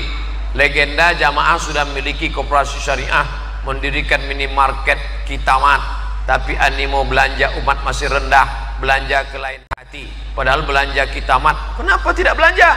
legenda jamaah sudah memiliki kooperasi syariah mendirikan minimarket kitamat tapi animo belanja umat masih rendah belanja ke lain hati. Padahal belanja kitamat kenapa tidak belanja?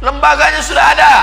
Lembaganya sudah ada.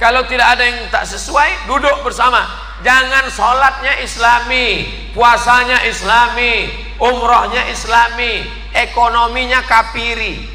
Kalau tidak ada yang tak sesuai duduk bersama. Jangan sholatnya islami puasanya islami umrohnya islami ekonominya kapiri.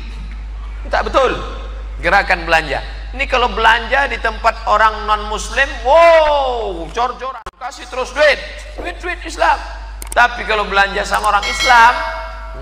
Tak betul. Gerakan belanja ini kalau belanja di tempat orang non muslim wow cor-coran kasih terus duit. Duit duit Islam. Tapi kalau belanja sama orang Islam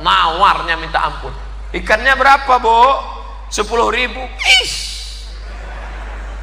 nawarnya minta ampun. Ikannya berapa bu? 10 ribu. Ish.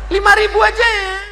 5 ribu aja. Ya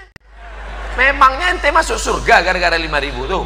memangnya ente masuk surga gara-gara lima ribu tuh?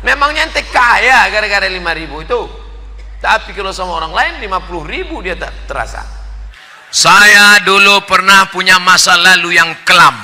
Memangnya ente kaya gara-gara lima ribu itu? Tapi kalau sama orang lain lima puluh ribu dia tak terasa saya dulu pernah punya masa lalu yang kelam.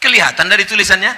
Kelihatan dari tulisannya?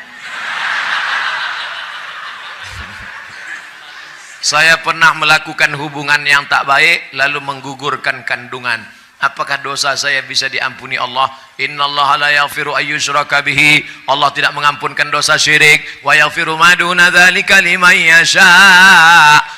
Saya pernah melakukan hubungan yang tak baik lalu menggugurkan kandungan. Apakah dosa saya bisa diampuni Allah? Innallaha la yaghfiru ayyushraka bihi. Allah tidak mengampunkan dosa syirik. Wa yaghfiru ma duna dzalika liman yasha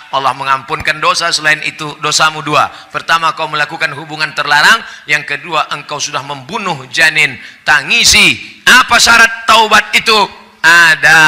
Allah mengampunkan dosa selain itu dosamu dua. Pertama kau melakukan hubungan terlarang. Yang kedua engkau sudah membunuh janin. Tangisi. Apa syarat taubat itu? Ada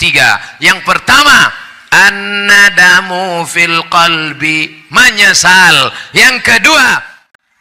tiga. Yang pertama an-nadamu fil qalbi. Menyesal. Yang kedua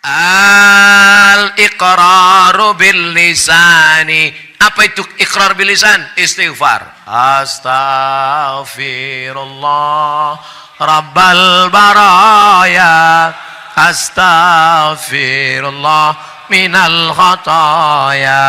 al iqraru bil lisani apa itu ikrar bil lisan istighfar. Astaghfirullah. Rabbal baraya. Astaghfirullah. Minal khataya.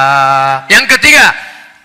Yang ketiga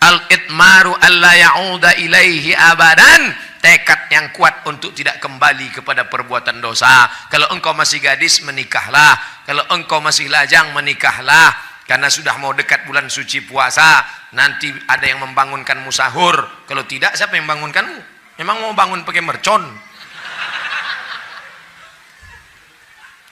al itmaru alla ya'uda ilaihi abadan. Tekad yang kuat untuk tidak kembali kepada perbuatan dosa. Kalau engkau masih gadis menikahlah. Kalau engkau masih lajang menikahlah karena sudah mau dekat bulan suci puasa nanti ada yang membangunkan musahur kalau tidak siapa yang membangunkanmu memang mau bangun pakai mercon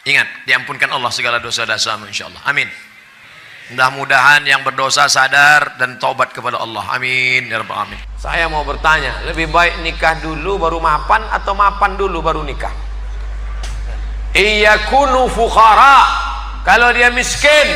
ingat diampunkan Allah segala dosa-dosamu insyaallah amin Mudah-mudahan yang berdosa sadar dan taubat kepada Allah. Amin ya rabbal alamin. Saya mau bertanya, lebih baik nikah dulu baru mapan atau mapan dulu baru nikah? Iyakunu fukhara. Kalau dia miskin,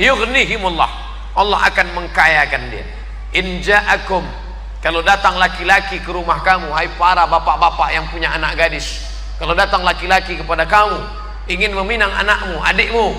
yughnihimullah. Allah akan mengkayakan dia. In ja'akum kalau datang laki-laki ke rumah kamu, hai para bapak-bapak yang punya anak gadis. Kalau datang laki-laki kepada kamu, ingin meminang anakmu, adikmu,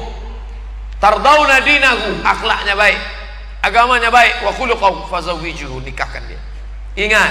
tardawna dinahu akhlaknya baik agamanya baik wa khuluquhu fazawwijuhu nikahkan dia ingat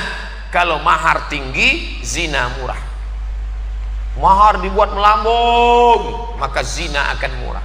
kalau mahar tinggi zina murah mahar dibuat melambung maka zina akan murah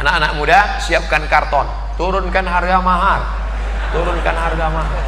anak-anak muda siapkan karton. Turunkan harga mahar turunkan harga mahar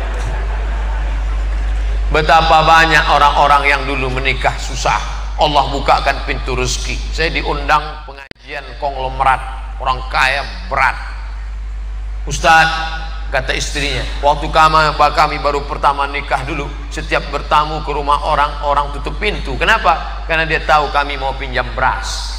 betapa banyak orang-orang yang dulu menikah susah. Allah bukakan pintu rezeki. Saya diundang pengajian konglomerat. Orang kaya berat. Ustaz kata istrinya waktu kami, kami baru pertama nikah dulu setiap bertamu ke rumah orang orang tutup pintu. Kenapa? karena dia tahu kami mau pinjam beras.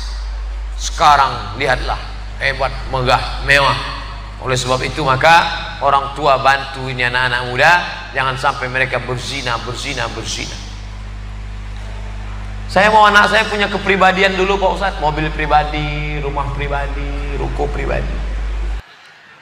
Sekarang lihatlah hebat megah mewah oleh sebab itu maka orang tua bantu ini anak-anak muda jangan sampai mereka berzina berzina berzina saya mau anak saya punya kepribadian dulu Pak Ustaz mobil pribadi rumah pribadi ruko pribadi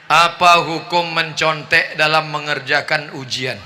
apa hukum mencontek dalam mengerjakan ujian?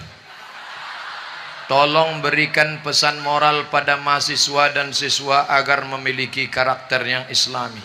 Tolong berikan pesan moral pada mahasiswa dan siswa agar memiliki karakter yang islami.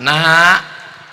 Nah,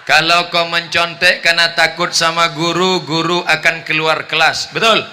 kalau kau mencontek karena takut sama guru, guru akan keluar kelas. Betul?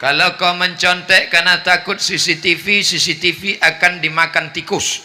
Kalau kau mencontek karena takut CCTV, CCTV akan dimakan tikus.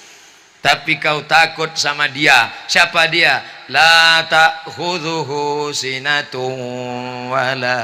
Tapi kau takut sama dia. Siapa dia? La ta'khudhuhu sinatun wala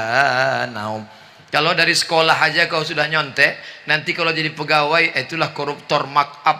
naum. Kalau dari sekolah aja kau sudah nyontek nanti kalau jadi pegawai itulah koruptor markup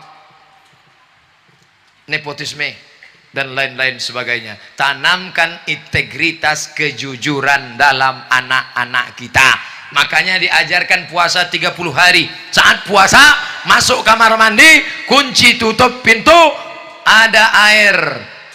nepotisme dan lain-lain sebagainya. Tanamkan integritas kejujuran dalam anak-anak kita. Makanya diajarkan puasa 30 hari. Saat puasa masuk kamar mandi kunci tutup pintu ada air.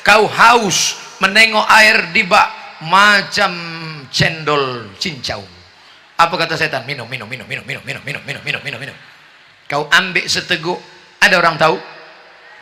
Kau haus menengok air di bak macam cendol cincau. Apa kata setan? Minum minum minum minum minum minum minum minum minum minum. Kau ambil seteguk. Ada orang tahu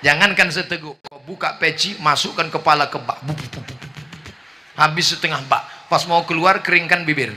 jangankan seteguk kau buka peci masukkan kepala ke bak habis setengah bak pas mau keluar keringkan bibir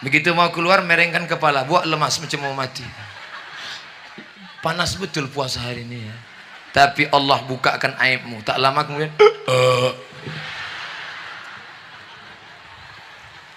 Begitu mau keluar merengkan kepala, buat lemas macam mau mati. Panas betul puasa hari ini ya. Tapi Allah bukakan aibmu. Tak lama kemudian uh.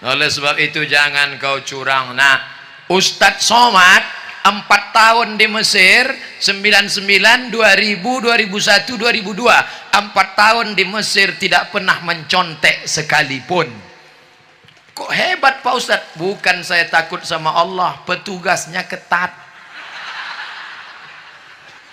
Oleh sebab itu jangan kau curang. Nah, Ustadz Somad empat tahun di Mesir 99 2000 2001 2002 empat tahun di Mesir tidak pernah mencontek sekalipun Kok hebat Pak Ustadz? Bukan saya takut sama Allah, petugasnya ketat.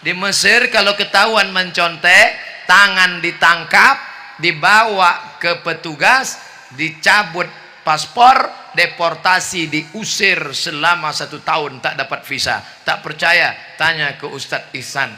Di Mesir kalau ketahuan mencontek, tangan ditangkap, dibawa ke petugas, dicabut paspor, deportasi, diusir selama satu tahun, tak dapat visa. Tak percaya, tanya ke Ustadz Ihsan,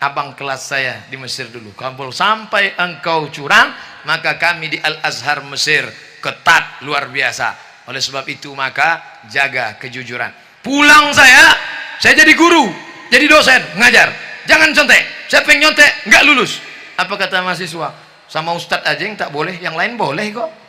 abang kelas saya di Mesir dulu. Kalau sampai engkau curang, maka kami di Al-Azhar Mesir. Ketat luar biasa. Oleh sebab itu maka jaga kejujuran. Pulang saya saya jadi guru jadi dosen ngajar. Jangan contek saya pengen nyontek nggak lulus. Apa kata mahasiswa? Sama ustadz aja yang tak boleh yang lain boleh kok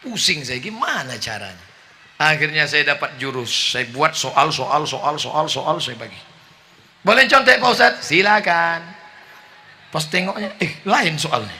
pusing saya gimana caranya akhirnya saya dapat jurus saya buat soal soal soal soal soal saya bagi boleh contek pak ustadz silakan pas tengoknya eh lain soalnya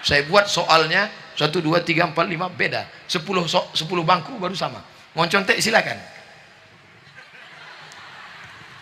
saya buat soalnya satu, dua, tiga, empat, lima, beda. Sepuluh, so, sepuluh bangku baru sama. Mau contek silakan.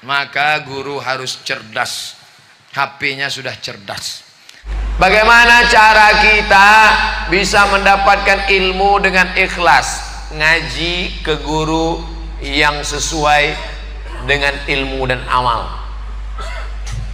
Maka guru harus cerdas. HP-nya sudah cerdas. Bagaimana cara kita bisa mendapatkan ilmu dengan ikhlas? Ngaji ke guru yang sesuai dengan ilmu dan amal.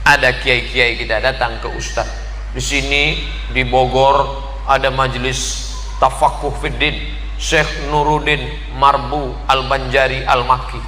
Ada kiai-kiai kita datang ke ustaz. Di sini di Bogor ada majelis tafakuh fiddin Syekh Nuruddin Marbu Al-Banjari Al-Makki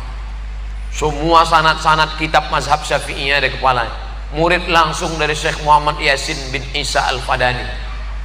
semua sanat-sanat kitab mazhab syafi'iyah ada kepalanya murid langsung dari Syekh Muhammad Yasin bin Isa Al-Fadani.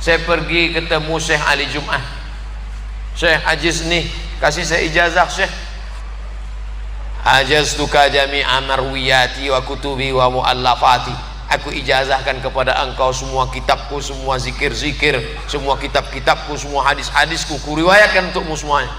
Saya pergi ketemu Syekh Ali Jum'ah. Syekh Ajiz nih kasih saya ijazah Syekh Ajaztuka jami'a marwiyati wa kutubi wa mu'allafati. Aku ijazahkan kepada engkau semua kitabku semua zikir-zikir semua kitab-kitabku semua hadis-hadisku. Kuriwayatkan untukmu semuanya.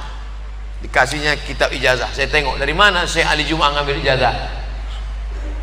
Dikasihnya kitab ijazah. Saya tengok dari mana Syekh Ali Jum'ah ngambil ijazah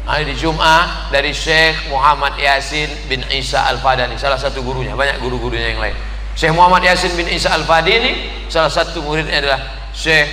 hari Jumat dari Syekh Muhammad Yasin bin Isa Al-Fadani salah satu gurunya. Banyak guru-gurunya yang lain. Syekh Muhammad Yasin bin Isa Al-Fadini salah satu muridnya adalah Syekh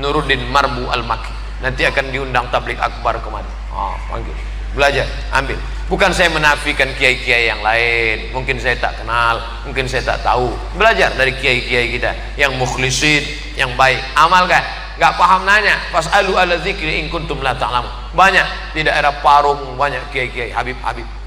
Nuruddin Marbu Al-Maki. Nanti akan diundang tablik akbar kemari oh, panggil. Belajar ambil. Bukan saya menafikan kiai-kiai yang lain. Mungkin saya tak kenal mungkin saya tak tahu. Belajar dari kiai-kiai kita. Yang mukhlisin yang baik. Amalkan. Nggak paham nanya. Pas alu ala zikri in kuntum la ta'lamu banyak di daerah Parung banyak kiai-kiai Habib-habib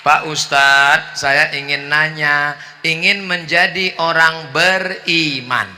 Pak Ustadz saya ingin nanya ingin menjadi orang beriman.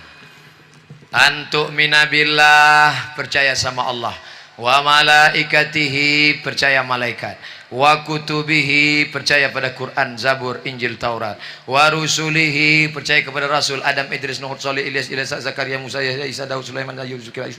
Antuk minabillah percaya sama Allah. Wa malaikatihi percaya malaikat. Wa kutubihi percaya pada Quran Zabur Injil Taurat. Wa rusulihi percaya kepada Rasul Adam Idris Nuh Salih Ilyas Ilyas Zakaria Musa Isa Daud Sulaiman Ayub Zulkifli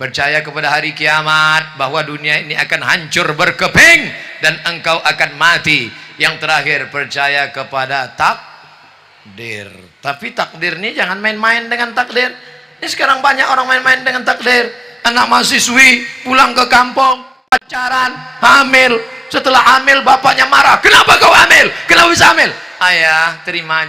percaya kepada hari kiamat bahwa dunia ini akan hancur berkeping dan engkau akan mati. Yang terakhir percaya kepada takdir. Tapi takdir ini jangan main-main dengan takdir. Ini sekarang banyak orang main-main dengan takdir. Anak mahasiswi pulang ke kampung pacaran hamil. Setelah hamil bapaknya marah. Kenapa kau hamil? Kenapa bisa hamil? Ayah terima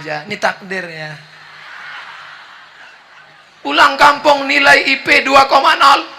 aja. Ini takdir ya pulang kampung nilai IP 2,0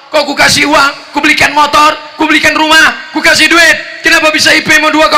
kok ku kasih uang ku belikan motor ku belikan rumah ku kasih duit kenapa bisa IP mau 2,0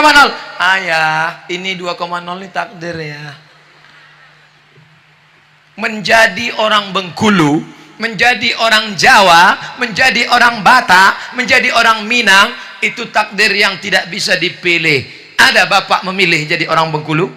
ayah ini 2,0 ini takdir ya menjadi orang Bengkulu menjadi orang Jawa, menjadi orang Batak, menjadi orang Minang, itu takdir yang tidak bisa dipilih. Ada bapak memilih jadi orang Bengkulu?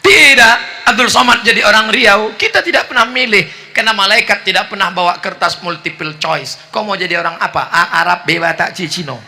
Tidak. Abdul Somad jadi orang Riau? Kita tidak pernah milih. Karena malaikat tidak pernah bawa kertas multiple choice. Kau mau jadi orang apa? A, Arab, B, Batak, C, Cino.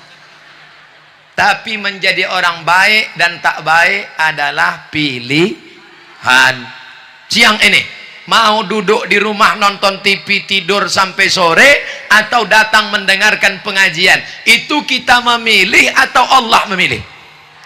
Tapi menjadi orang baik dan tak baik adalah pilihan. Siang ini, mau duduk di rumah nonton TV tidur sampai sore atau datang mendengarkan pengajian itu kita memilih atau Allah memilih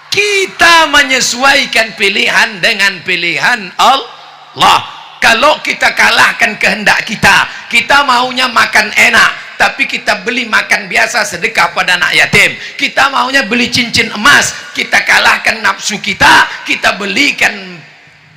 kita menyesuaikan pilihan dengan pilihan Allah kalau kita kalahkan kehendak kita kita maunya makan enak tapi kita beli makan biasa sedekah pada anak yatim. Kita maunya beli cincin emas kita kalahkan nafsu kita kita belikan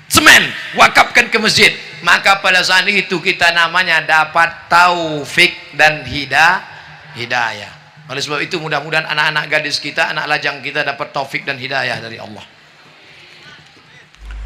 semen wakafkan ke masjid. Maka pada saat itu kita namanya dapat taufik dan hidayah. Oleh sebab itu mudah-mudahan anak-anak gadis kita anak lajang kita dapat taufik dan hidayah dari Allah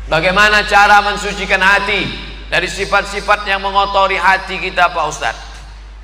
bagaimana cara mensucikan hati dari sifat-sifat yang mengotori hati kita Pak Ustadz?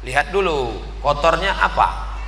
Lihat dulu kotornya apa?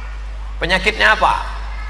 Penyakitnya apa?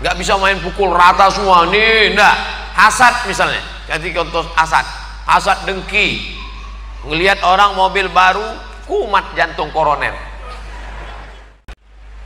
Nggak bisa main pukul rata semua. Nih enggak hasad misalnya. Jadi contoh hasad. Hasad dengki. Ngelihat orang mobil baru kumat jantung koroner.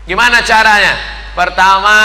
Gimana caranya? Pertama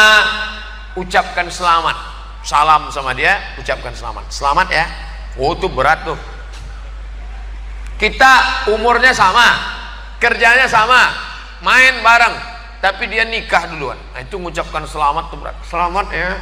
ucapkan selamat. Salam sama dia ucapkan selamat. Selamat ya oh itu berat tuh. Kita umurnya sama kerjanya sama main bareng tapi dia nikah duluan. Nah, itu mengucapkan selamat tuh berat. Selamat ya.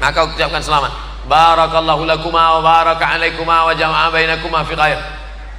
Maka ucapkan selamat. Barakallahu lakuma wa baraka alaikuma wa jama'a bainakuma fi khair.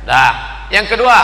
Dah. Yang kedua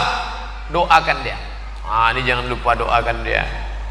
doakan dia. Ah ini jangan lupa doakan dia.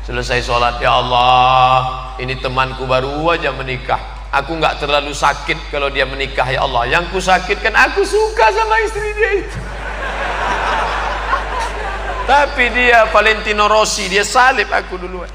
Selesai sholat ya Allah ini temanku baru aja menikah aku nggak terlalu sakit kalau dia menikah ya Allah. Yang ku sakitkan aku suka sama istri dia itu. Tapi dia Valentino Rossi dia salib aku duluan.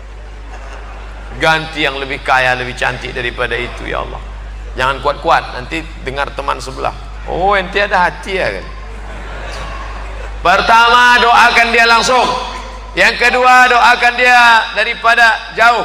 Ganti yang lebih kaya lebih cantik daripada itu ya Allah. Jangan kuat-kuat nanti dengar teman sebelah. Oh ente ada hati ya kan? Pertama doakan dia langsung. Yang kedua doakan dia daripada jauh.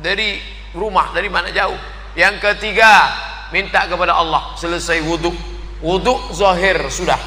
Dari rumah dari mana jauh yang ketiga minta kepada Allah. Selesai wudhu wudhu zahir sudah.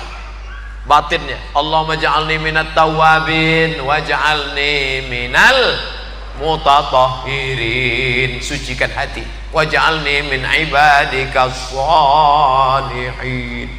Batinnya. Allah maj'alni minat tawabin waj'alni minal mutatahhirin. Sucikan hati. Waj'alni min ibadika salihin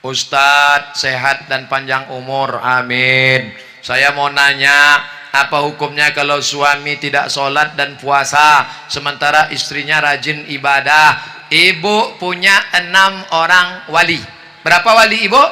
Ustadz sehat dan panjang umur. Amin. Saya mau nanya apa hukumnya kalau suami tidak sholat dan puasa sementara istrinya rajin ibadah? Ibu punya enam orang wali. Berapa wali ibu?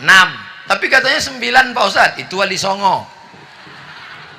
enam. Tapi katanya sembilan Pak Ustadz. Itu wali songo.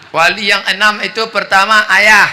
Wali yang enam itu pertama ayah.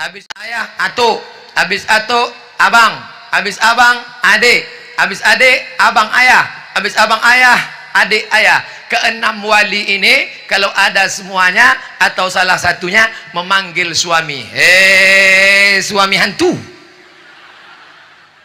Habis ayah atuk. Habis atuk abang. Habis abang adik. Habis adik abang ayah. Habis abang ayah adik ayah keenam wali ini kalau ada semuanya atau salah satunya memanggil suami. Hei suami hantu.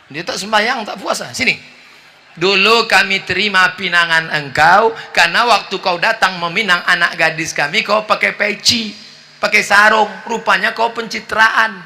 Dia tak sembahyang tak puasa. Sini. Dulu kami terima pinangan engkau karena waktu kau datang meminang anak gadis kami kau pakai peci, pakai sarung, rupanya kau pencitraan.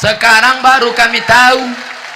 Sekarang baru kami tahu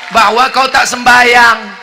bahwa kau tak sembahyang.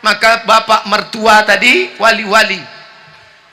Maka bapak mertua tadi wali-wali.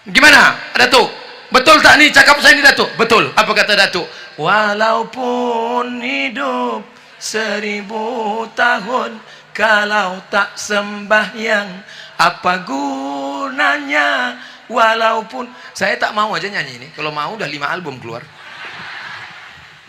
Gimana? Datuk? Betul tak nih cakap saya ini Datuk? Betul. Apa kata Datuk? Walaupun hidup seribu tahun kalau tak sembahyang apa gunanya walaupun saya tak mau aja nyanyi ini kalau mau udah lima album keluar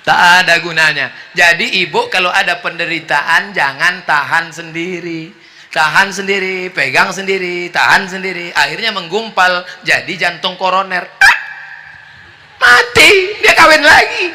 tak ada gunanya jadi ibu kalau ada penderitaan jangan tahan sendiri tahan sendiri pegang sendiri tahan sendiri akhirnya menggumpal jadi jantung koroner mati dia kawin lagi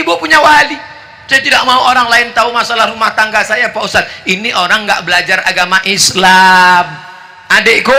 ibu punya wali saya tidak mau orang lain tahu masalah rumah tangga saya Pak Ustaz. Ini orang nggak belajar agama Islam. Adikku,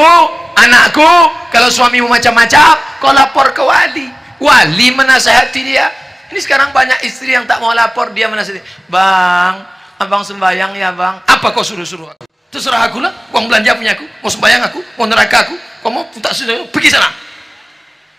anakku, kalau suamimu macam-macam, kau lapor ke wali. Wali menasehati dia. Ini sekarang banyak istri yang tak mau lapor, dia menasehati. Bang, abang sembayang ya bang. Apa kau suruh-suruh aku? Terserah aku lah. Uang belanja punya aku. Mau sembayang aku, mau neraka aku. Kau mau tak sudah pergi sana.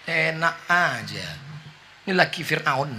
Enak aja. Ini laki Fir'aun.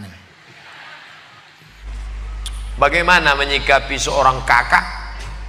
Bagaimana menyikapi seorang kakak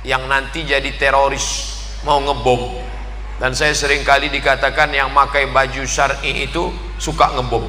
yang nanti jadi teroris mau ngebom dan saya sering kali dikatakan yang pakai baju syar'i itu suka ngebom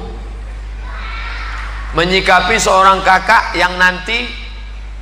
menyikapi seorang kakak yang nanti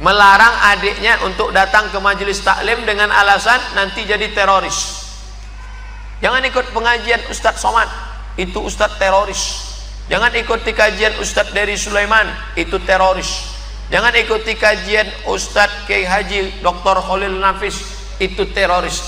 melarang adiknya untuk datang ke majelis taklim dengan alasan nanti jadi teroris jangan ikut pengajian Ustadz Somad itu Ustadz teroris jangan ikuti kajian Ustadz dari Sulaiman itu teroris Jangan ikuti kajian Ustadz Kiai Haji Dr. Khalil Nafis itu teroris.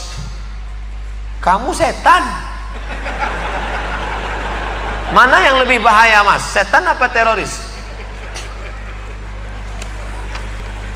Kamu setan. Mana yang lebih bahaya mas? Setan apa teroris?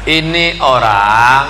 Ini orang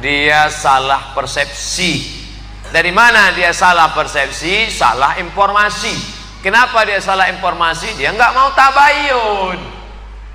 dia salah persepsi. Dari mana dia salah persepsi? Salah informasi. Kenapa dia salah informasi? Dia nggak mau tabayun.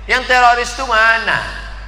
Yang teroris itu mana?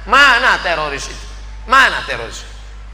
Mana teroris itu? Mana teroris?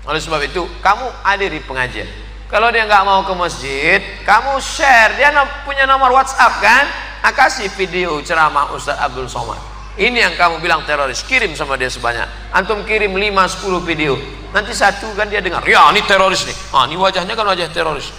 Oleh sebab itu, kamu hadiri pengajian. Kalau dia nggak mau ke masjid, kamu share. Dia punya nomor WhatsApp kan? Nah, kasih video ceramah Ustaz Abdul Somad. Ini yang kamu bilang teroris. Kirim sama dia sebanyak. Antum kirim 5-10 video. Nanti satu kan dia dengar. Ya, ini teroris nih. Ah, ini wajahnya kan wajah teroris.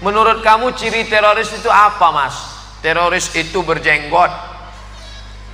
Menurut kamu ciri teroris itu apa, Mas? Teroris itu berjenggot,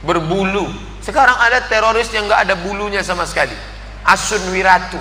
berbulu sekarang ada teroris yang nggak ada bulunya sama sekali Asun Wiratu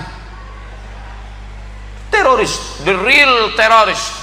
teroris the real teroris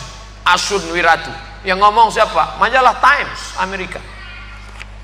Asun Wiratu yang ngomong siapa majalah Times Amerika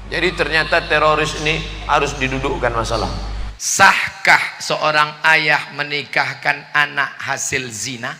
jadi ternyata teroris ini harus didudukkan masalah. Sahkah seorang ayah menikahkan anak hasil zina?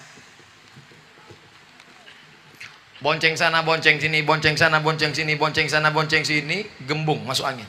Bonceng sana bonceng sini bonceng sana bonceng sini bonceng sana bonceng sini gembung masuk angin.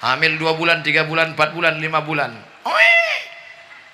Hamil dua bulan tiga bulan empat bulan lima bulan.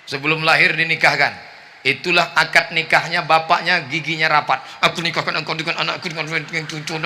Sebelum lahir dinikahkan itulah akad nikahnya bapaknya giginya rapat. Aku nikahkan engkau dengan anakku dengan cucu.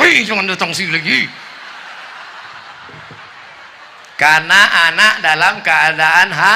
Hei, jangan datang sini lagi. Karena anak dalam keadaan ha,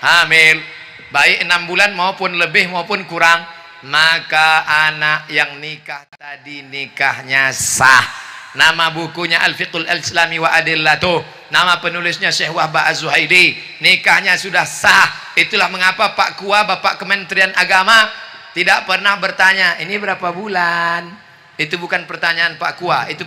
hamil. Baik enam bulan maupun lebih maupun kurang maka anak yang nikah tadi nikahnya sah nama bukunya Al-Fiqhul Al-Islami wa Adillatuh nama penulisnya Syekh Wahba Az-Zuhaidi nikahnya sudah sah. Itulah mengapa Pak Kua Bapak Kementerian Agama tidak pernah bertanya ini berapa bulan? Itu bukan pertanyaan Pak Kua itu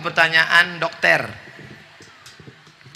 pertanyaan dokter.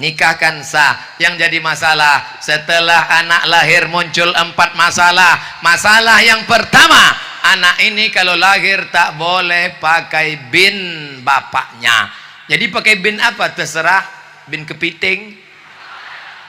Nikahkan sah. Yang jadi masalah setelah anak lahir muncul empat masalah. Masalah yang pertama anak ini kalau lahir tak boleh pakai bin bapaknya jadi pakai bin apa? Terserah. Bin kepiting.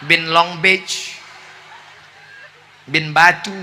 Bin long beach. Bin batu.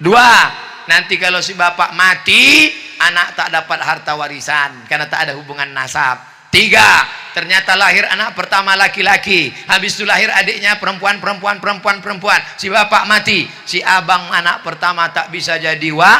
Dua. Nanti kalau si bapak mati anak tak dapat harta warisan karena tak ada hubungan nasab. Tiga. Ternyata lahir anak pertama laki-laki. Habis itu lahir adiknya perempuan perempuan perempuan perempuan. Si bapak mati si abang anak pertama tak bisa jadi wa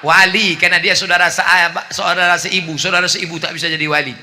wali. Karena dia saudara seibu. Saudara seibu tak bisa jadi wali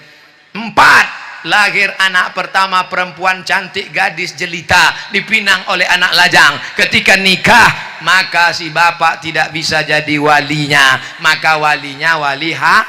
empat. Lahir anak pertama perempuan cantik gadis jelita dipinang oleh anak lajang. Ketika nikah maka si bapak tidak bisa jadi walinya. Maka walinya wali ha?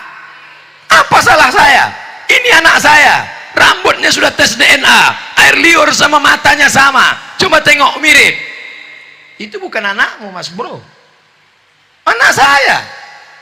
Apa salah saya? Ini anak saya. Rambutnya sudah tes DNA air liur sama matanya sama. Cuma tengok mirip. Itu bukan anakmu mas bro. Anak saya.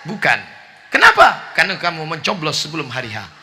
Bukan. Kenapa? Karena kamu mencoblos sebelum hari H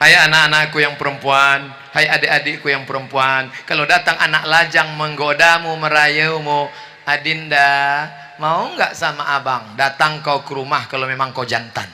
Hai anak-anakku yang perempuan, hai adik-adikku yang perempuan, kalau datang anak lajang menggodamu, merayumu, Adinda, mau nggak sama abang? Datang kau ke rumah kalau memang kau jantan.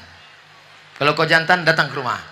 Kalau kau jantan, datang ke rumah.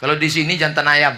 Kalau di sini jantan ayam,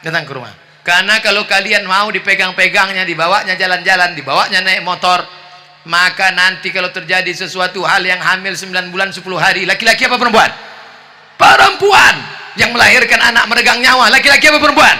datang ke rumah. Karena kalau kalian mau dipegang-pegangnya, dibawanya jalan-jalan, dibawanya naik motor, maka nanti kalau terjadi sesuatu hal yang hamil 9 bulan 10 hari, laki-laki apa perempuan? Perempuan yang melahirkan anak meregang nyawa. Laki-laki apa perempuan?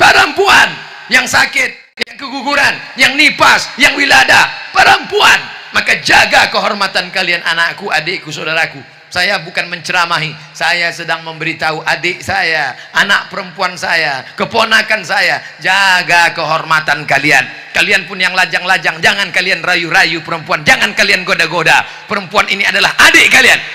Perempuan. Yang sakit yang keguguran yang nipas yang wilada. Perempuan. Maka jaga kehormatan kalian anakku adikku saudaraku saya bukan menceramahi. Saya sedang memberitahu adik saya anak perempuan saya keponakan saya. Jaga kehormatan kalian. Kalian pun yang lajang-lajang jangan kalian rayu-rayu perempuan. Jangan kalian goda-goda. Perempuan ini adalah adik kalian.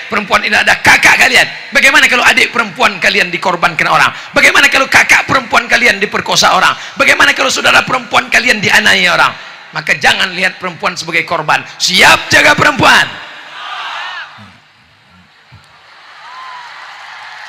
Perempuan ini adalah kakak kalian. Bagaimana kalau adik perempuan kalian dikorbankan orang? Bagaimana kalau kakak perempuan kalian diperkosa orang? Bagaimana kalau saudara perempuan kalian dianiaya orang? Maka jangan lihat perempuan sebagai korban. Siap jaga perempuan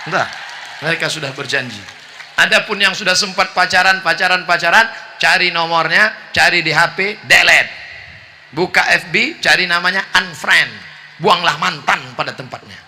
Entah, mereka sudah berjanji. Adapun yang sudah sempat pacaran, pacaran, pacaran, cari nomornya, cari di HP, delete. Buka FB, cari namanya unfriend. Buanglah mantan pada tempatnya.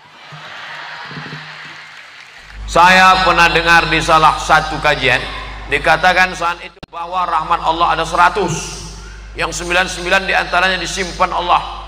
Saya pernah dengar di salah satu kajian dikatakan saat itu bahwa rahmat Allah ada 100 yang 99 di antaranya disimpan Allah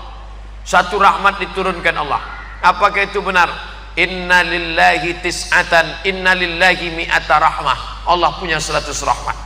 satu rahmat diturunkan Allah apakah itu benar Inna lillahi tis'atan Inna lillahi mi'ata rahmah. Allah punya seratus rahmat.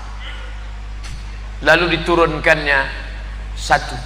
Lalu diturunkannya Satu.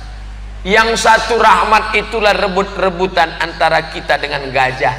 Yang satu rahmat itulah rebut-rebutan Antara kita dengan gajah.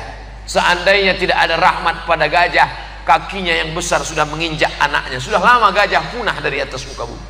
Seandainya tidak ada rahmat pada gajah Kakinya yang besar sudah menginjak anaknya. Sudah lama gajah punah dari atas muka bumi.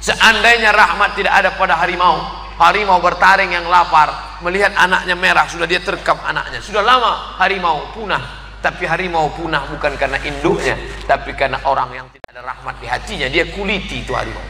Seandainya rahmat tidak ada pada harimau Harimau bertaring yang lapar melihat anaknya merah sudah dia terkam anaknya. Sudah lama harimau punah. Tapi harimau punah bukan karena induknya tapi karena orang yang tidak ada rahmat di hatinya. Dia kuliti itu harimau.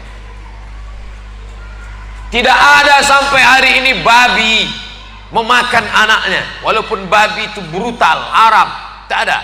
Tidak ada sampai hari ini babi memakan anaknya. Walaupun babi itu brutal haram. Tak ada.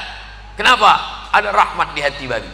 Kenapa? Ada rahmat di hati babi.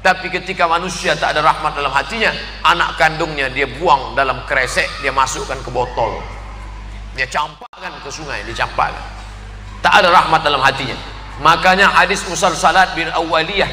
Tapi ketika manusia tak ada rahmat dalam hatinya anak kandungnya dia buang dalam kresek dia masukkan ke botol dia campakkan ke sungai dicampakkan tak ada rahmat dalam hatinya. Makanya hadis musal salat bin awaliyah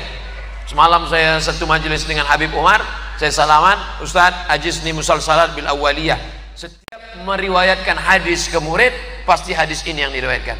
semalam saya satu majelis dengan Habib Umar saya salaman Ustaz Ajis ni musal salat bin awaliyah setiap meriwayatkan hadis ke murid pasti hadis ini yang diriwayatkan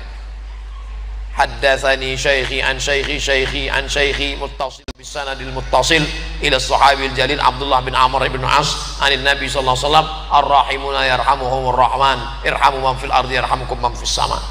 haddathani syaikhi an syaikhi syaikhi an syaikhi muttasil bisanadil muttasil ila sahabil jalil Abdullah bin Amr ibn As anil Nabi sallallahu alaihi wasallam arrahimuna yarhamuhumur rahman irhamu man fil ardi yarhamukum man fis sama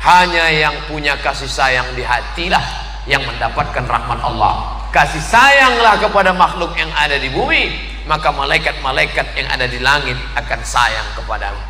hanya yang punya kasih sayang di hatilah yang mendapatkan rahmat Allah. Kasih sayanglah kepada makhluk yang ada di bumi maka malaikat-malaikat yang ada di langit akan sayang kepadamu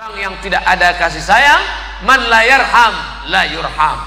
orang yang tidak ada kasih sayang man la yarham la yurham.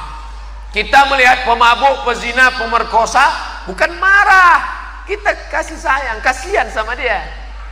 Kita melihat pemabuk, pezina, pemerkosa bukan marah. Kita kasih sayang, kasihan sama dia.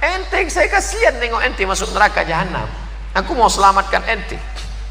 Ente saya kasihan tengok ente masuk neraka jahanam. Aku mau selamatkan ente.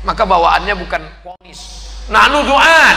Maka bawaannya bukan ponis. Nahnu du'an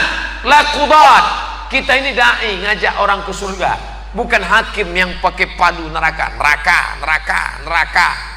la qudat. Kita ini da'i ngajak orang ke surga. Bukan hakim yang pakai padu neraka. Neraka neraka neraka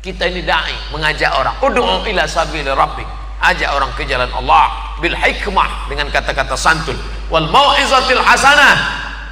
kita ini dai mengajak orang. Ud'u ila sabil rabbik. Ajak orang ke jalan Allah bil hikmah dengan kata-kata santun. Wal mau'izatil hasanah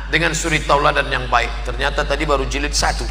dengan suri tauladan yang baik. Ternyata tadi baru jilid satu.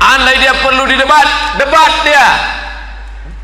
Andai dia perlu didebat debat dia.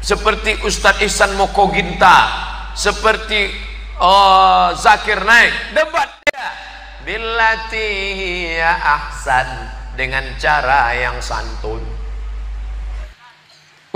Seperti Ustadz Ihsan Mokoginta seperti oh, Zakir Naik debat dia. Billati ya ahsan dengan cara yang santun.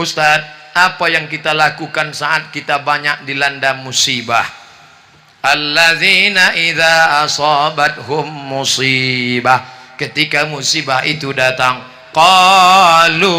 Ustadz apa yang kita lakukan saat kita banyak dilanda musibah? Alladzina idza asabathum musibah. Ketika musibah itu datang qalu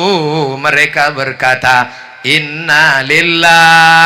mereka berkata inna lillah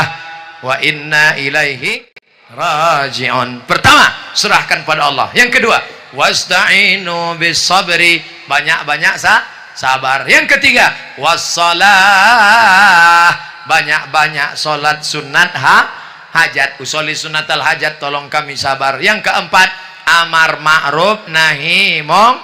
wa inna ilaihi raji'un. Pertama serahkan pada Allah. Yang kedua wasta'inu bis sabri banyak-banyak sa sabar. Yang ketiga wassalah. Banyak-banyak solat sunat ha? Hajat. Usoli sunat al hajat tolong kami sabar. Yang keempat amar ma'ruf nahi mong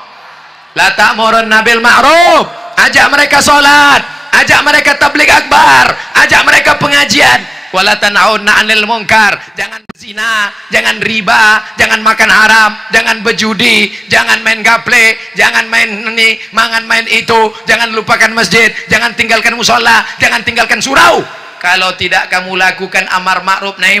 la ta'murun nabil ma'ruf. Ajak mereka solat. Ajak mereka tablik akbar. Ajak mereka pengajian wala tan'auna 'anil munkar. Jangan zina jangan riba jangan makan haram jangan berjudi jangan main gaple jangan main ini mangan main itu jangan lupakan masjid jangan tinggalkan musola jangan tinggalkan surau. Kalau tidak kamu lakukan amar ma'ruf nahi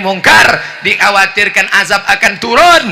mungkar dikhawatirkan azab akan turun.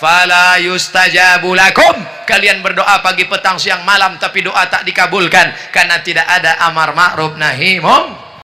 Fala yustajabu lakum. Kalian berdoa pagi petang siang malam tapi doa tak dikabulkan karena tidak ada amar ma'ruf nahi mungkar